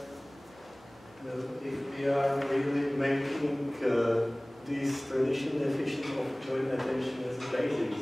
uh, if we are really making uh, this tradition definition of joint attention as basis,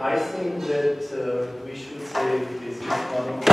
I think that uh, we should say this is one of the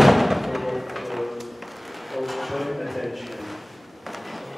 of, of joint attention.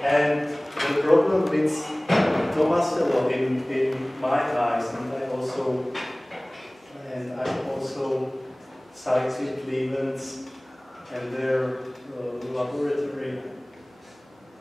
And the problem with Tomasello in, in my eyes, and I also and I also cited Leavens and their uh, laboratory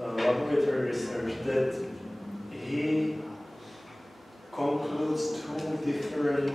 uh, laboratory research that he concludes two different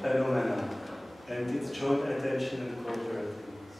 phenomena, and it's joint attention and cooperativeness.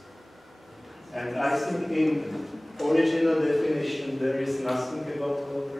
And I think in original definition there is nothing about cooperativeness,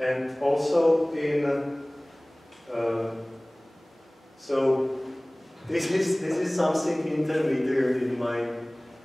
and also in uh, so this is this is something intermediate in my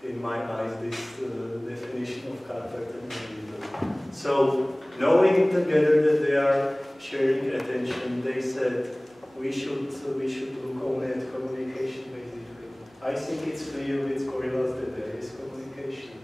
in my eyes. This uh, definition of and Liebal. So knowing together that they are sharing attention, they said we should we should look only at communication basically. I think it's clear with gorillas that there is communication.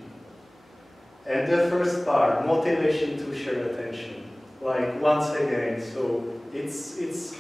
And the first part, motivation to share attention. Like once again, so it's it's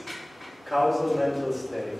causal mental state.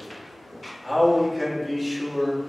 How we can be sure,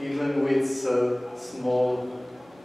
even with uh, small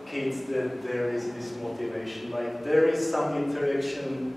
kids, that there is this motivation. Like there is some interaction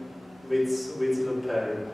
with, with the parent.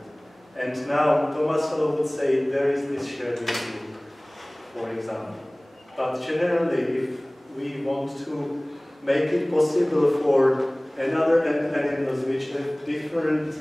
And now Tomasello would say there is this shared loop, for example. But generally, if we want to make it possible for another an- animals which have different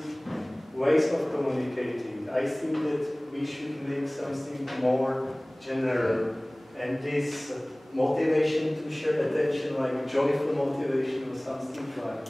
ways of communicating. I think that we should make something more general. And this motivation to share attention, like joyful motivation or something like,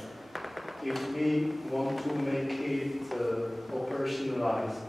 if we want to make it uh, operationalized,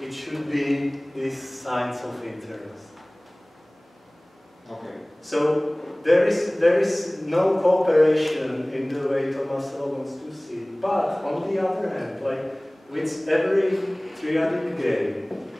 it should be these signs of interest. Okay. So there is there is no cooperation in the way Thomas wants to see. it. But on the other hand, like with every triadic game,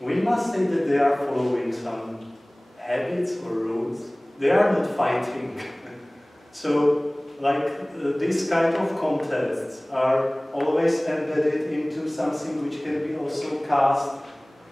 we must say that they are following some habits or rules. They are not fighting. so like uh, this kind of contests are always embedded into something which can be also cast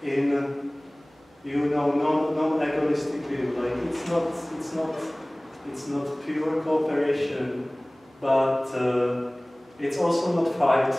in uh, you know non non-egoistic view. Like it's not it's not it's not pure cooperation, but uh, it's also not fight.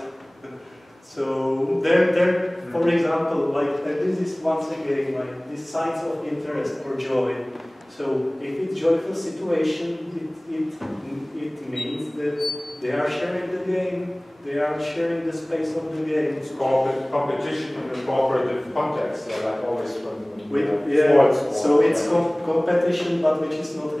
so there there for example like and this is once again like these signs of interest or joy. So if it's joyful situation, it, it, it means that they are sharing the game, they are sharing the space of the game. It's called the competition in a cooperative context, uh, like always when, when we With, have yeah, sports or so it's whatever. com competition, but which is not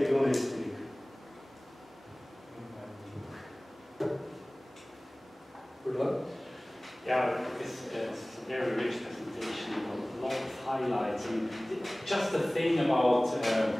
egoistic. Good luck. Yeah, it's, it's a very rich presentation, a lot of highlights. And just the thing about um,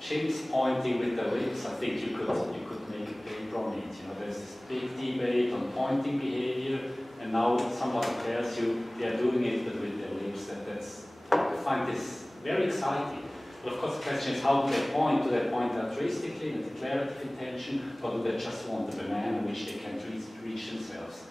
chimps pointing with the lips, I think you could you could make a paper on it. You know, there's this big debate on pointing behavior, and now somebody tells you they are doing it but with their lips. That that's I find this very exciting. But of course, the question is how do they point? Do they point altruistically a declarative intention, or do they just want the banana which they can reach, reach themselves?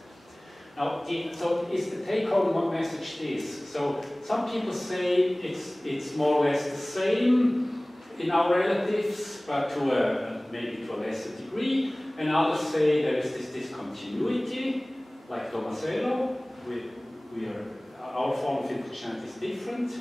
Now, so is the take-home message this? So some people say it's it's more or less the same in our relatives, but to a maybe to a lesser degree, and others say there is this discontinuity, like Tomasello. We we are our form of intelligence is different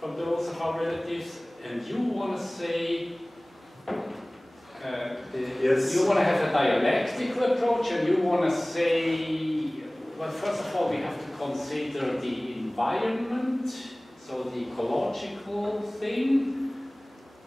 from those of our relatives, and you want to say. Uh, Yes. you want to have a dialectical approach, and you want to say, well, first of all, we have to consider the environment, so the ecological thing.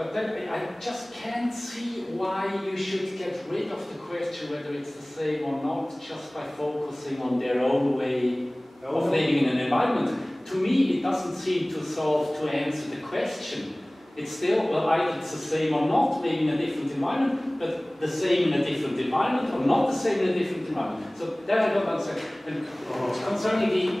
But then I just can't see why you should get rid of the question whether it's the same or not just by focusing on their own way of oh. living in an environment. To me, it doesn't seem to solve, to answer the question. It's still, well, either it's the same or not, maybe in a different environment, but the same in a different environment, or not the same in a different environment. So that I don't understand. And oh. concerning the,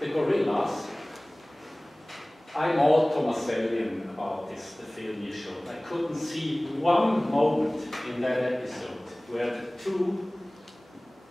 the gorillas, I'm all Tomasellian about this, the film you showed. I couldn't see one moment in that episode where the two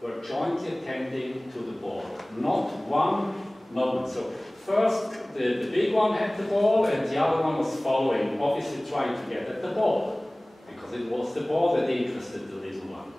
were jointly attending to the ball. Not one moment. So first, the, the big one had the ball and the other one was following, obviously trying to get at the ball, because it was the ball that interested the little one.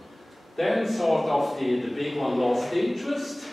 Then sort of the, the big one lost interest,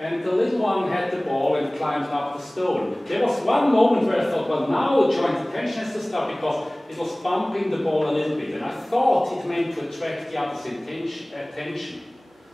and the little one had the ball and climbed up the stone. There was one moment where I thought, well, now joint attention has to start because it was bumping the ball a little bit, and I thought it meant to attract the other's attention.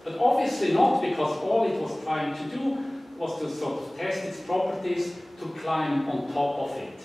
But obviously not, because all it was trying to do was to sort of test its properties to climb on top of it.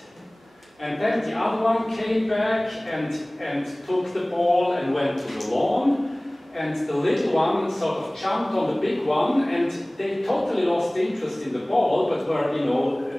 And then the other one came back and, and took the ball and went to the lawn. And the little one sort of jumped on the big one, and they totally lost interest in the ball, but were, you know, uh,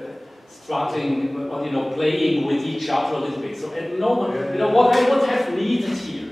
struggling, you know, playing with each other a little bit. So at no moment, you know, what I would have needed here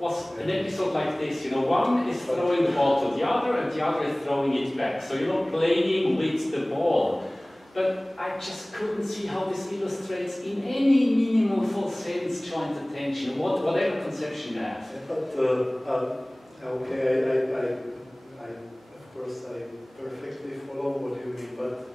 was an episode like this. You know, one is throwing the ball to the other, and the other is throwing it back. So you're playing with the ball. But I just couldn't see how this illustrates in any meaningful sense joint attention, what, whatever conception you have. But uh, uh, okay, I, I, I, I, of course, I perfectly follow what you mean, but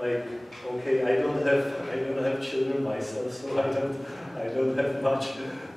like, okay, I don't have, I don't have children myself, so I don't, I don't have much,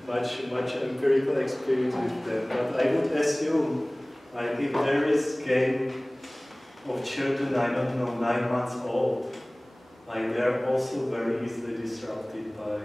much, much empirical experience with them. But I would assume, like, if there is a game of children, I don't know, nine months old, like, they are also very easily disrupted by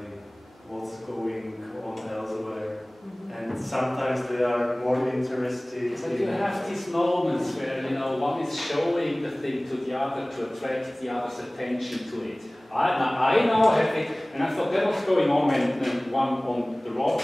what's going on elsewhere. Mm-hmm. and sometimes they are more interested But you have these moments where, you know, one is showing the thing to the other to attract the other's attention to it. I, I now have it, and I thought that was going on when, when one on the rock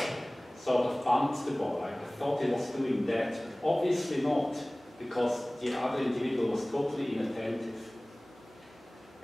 sort of bumped the ball. I thought he was doing that, obviously not, because the other individual was totally inattentive.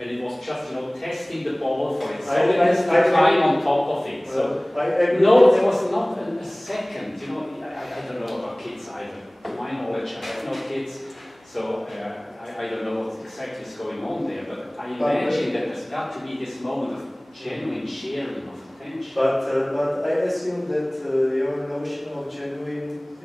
And it was just, you know, testing the ball for it. So I- I- I- time on top of it. So I no, there was not a, a second. You know, I, I- don't know about kids either. To my knowledge, I have no kids, so uh, I, I don't know what exactly is going on there. But I But- imagine that there's got to be this moment of genuine sharing of attention. But, uh, but I assume that uh, your notion of genuine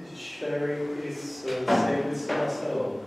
sharing is uh, the same as Tomasello.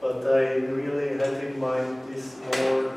But I really had in mind this more,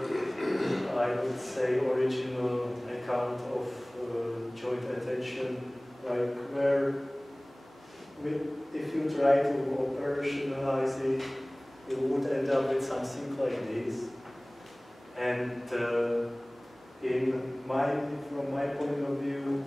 I would say, original account of uh, joint attention, like where if you try to operationalize it, you would end up with something like this. And uh, in my, from my point of view,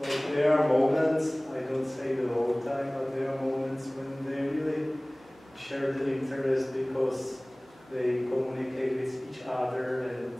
like there are moments, I don't say the whole time, but there are moments when they really share the interest because they communicate with each other and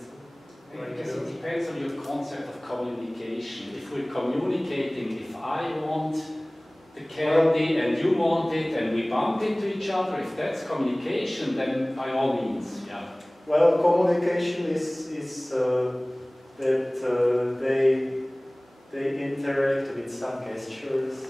I guess it depends on your concept of communication. If we're communicating, if I want the candy and you want it and we bump into each other, if that's communication, then by all means, yeah. Well, communication is, is uh, that uh, they, they interact with some gestures.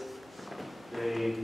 They,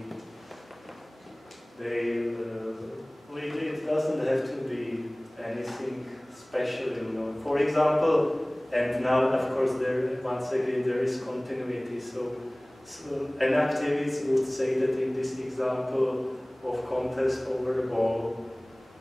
they, uh, it, doesn't have to be anything special, you know. For example, and now of course there, once again, there is continuity. So, so an enactivist would say that in this example of contest over a ball,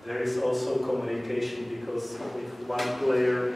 there is also communication because if one player,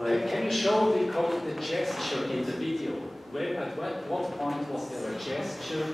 like, can you show the, the gesture in the video? Where, at what, what point was there a gesture,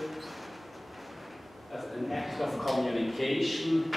as an act of communication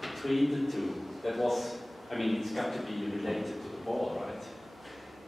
between the two? That was, I mean, it's got to be related to the ball, right?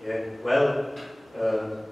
yeah, well, uh,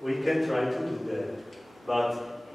we can try to do that, but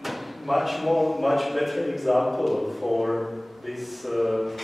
much more, much better example for this, uh,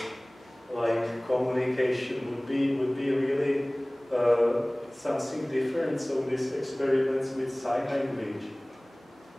like communication would be would be really uh, something different. So these experiments with sign language,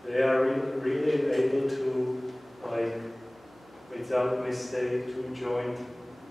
they are re really able to like without mistake to join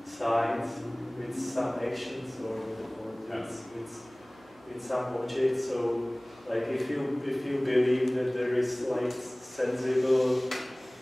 signs with some actions or, or with, with, with some objects. So like if you if you believe that there is like sensible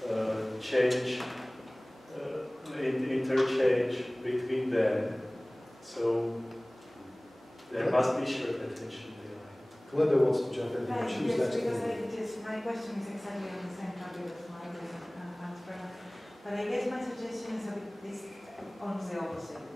uh, change uh, in interchange between them, so there must be shared attention Linda wants to jump in here. She was yes, because I, my question is exactly on the same topic as mine, uh. But I guess my suggestion is a bit, is almost the opposite.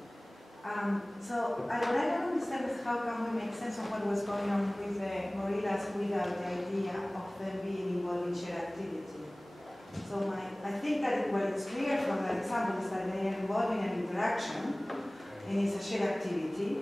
Um, so, I, what I don't understand is how can we make sense of what was going on with the gorillas without the idea of them being involved in shared activity. So my, I think that what is clear from that example is that they are involved in an interaction, and it's a shared activity.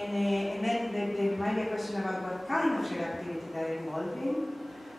And, uh, and then there, there might be a question about what kind of shared activity they're involved in.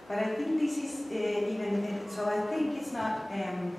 But I think this is uh, even, so I think it's not, um,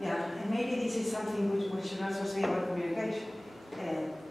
yeah, and maybe this is something which we should also say about communication.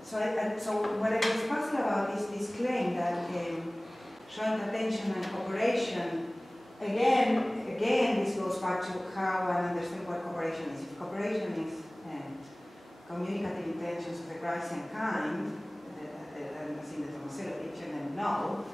So, I, so what I was asking about is this claim that um, joint attention and cooperation, again, again, this goes back to how I understand what cooperation is. If cooperation is communicative intentions of the Gricean kind, and I've seen the Tomasello picture, then no.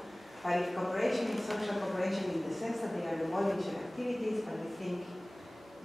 But if cooperation is social cooperation in the sense that they are involved in shared activities, but I think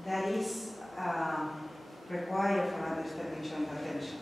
that is um, required for understanding joint attention.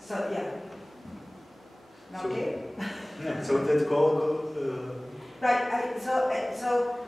So, yeah. So- Okay? So that goal, uh, Right, I, so, uh, so,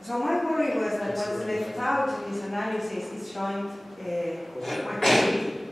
so my worry was that what's left out in this analysis is joint activity,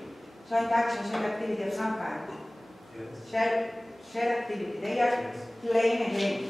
joint action, joint activity of some kind, yes, shared, shared activity. They are yes, playing a game.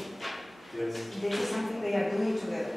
yes. This is something they are doing together.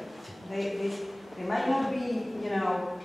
They, they, they might not be, you know,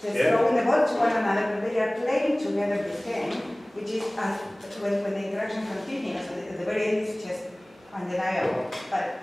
just Yeah. throwing the ball to one another, but they are playing together this game. which is as, when, when the interaction continues, at the very end, it's just undeniable. But,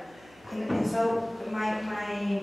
and, and so my, my,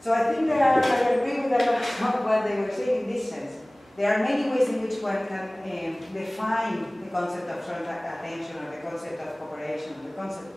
so I think are, I agree with a lot of what they were saying in this sense. There are many ways in which one can um, define the concept of front attention or the concept of cooperation, or the concept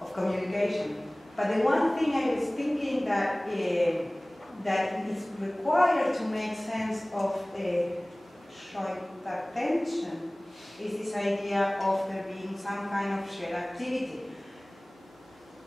of communication. But the one thing I was thinking that uh, that is required to make sense of uh, joint attention is this idea of there being some kind of shared activity.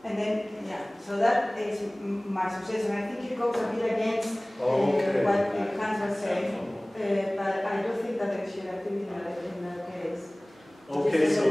And then, yeah, so that is my suggestion. I think it goes a bit against uh, Okay. what uh, Hans was saying, uh, but I do think that there is shared activity in that, case. Okay, so,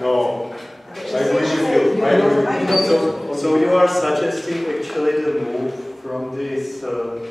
No, Okay, I with you. Agree. I agree. so, so you are suggesting actually the move from this, uh,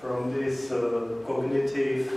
from this uh, cognitive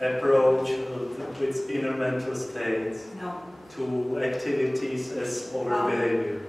approach uh, with inner mental states No. To activities as over Um, behavior.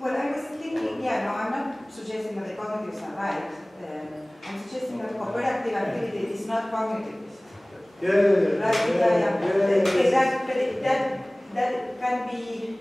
Well, I was thinking, yeah, no, I'm not suggesting that the cognitives are right. Uh, I'm suggesting that cooperative activity is not cognitive. Yeah, yeah, yeah. Yeah, yeah. yeah. That, that, that can be,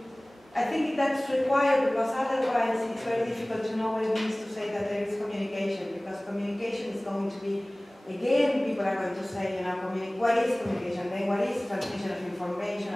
I think that's required because otherwise it's very difficult to know what it means to say that there is communication because communication is going to be, again, people are going to say, you know, what is communication, then what is transmission of information.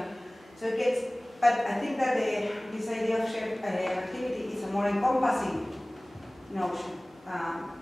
So it gets, but I think that the, this idea of shared uh, activity is a more encompassing notion. Um,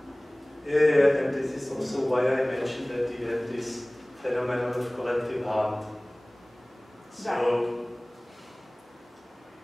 Yeah, yeah, and this is also why I mentioned that you have this phenomenon of collective harm. So,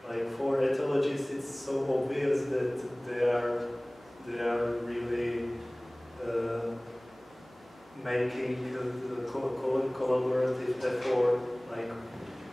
like for ethologists, it's so obvious that they are they are really uh, making co- co- collaborative effort. Like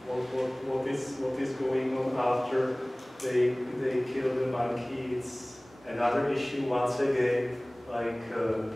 what, what, what is what is going on after they they kill the monkey? It's another issue once again. Like. Uh,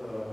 uh,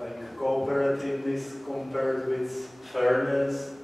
like cooperativeness compared with fairness,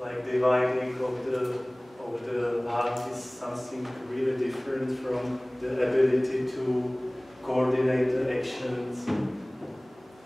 like dividing of the of the art is something really different from the ability to coordinate the actions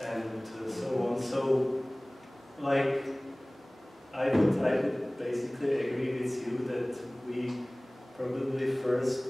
and uh, so on. So, like, I would I would basically agree with you that we probably first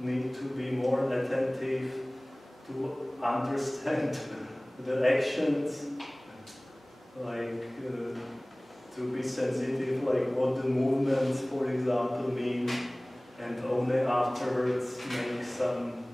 need to be more attentive to understand the actions, like uh, to be sensitive, like what the movements, for example, mean, and only afterwards make some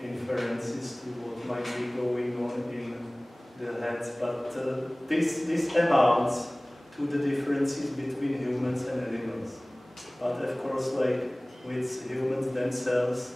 inferences to what might be going on in the heads. But uh, this this amounts to the differences between humans and animals. But of course, like with humans themselves,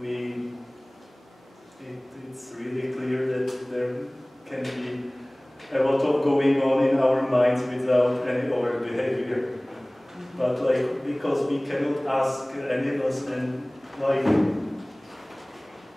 we it, it's really clear that there can be a lot of going on in our minds without any over behavior. But like, because we cannot ask animals and like,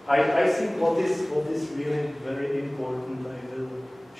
I, I think what is, what is really very important, I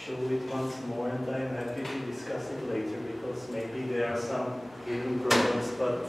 show it once more and I'm happy to discuss it later because maybe there are some hidden problems, but,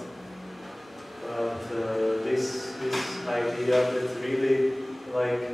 but uh, this, this idea that really like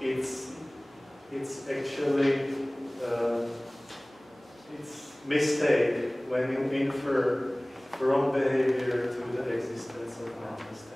it's it's actually uh, it's mistake when you infer from behavior to the existence of states.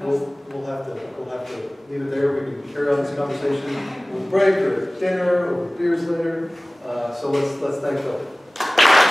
We'll, we'll have to, we'll have to leave it there. We can carry on this conversation with break or dinner or beers later. Uh, so let's, let's thank the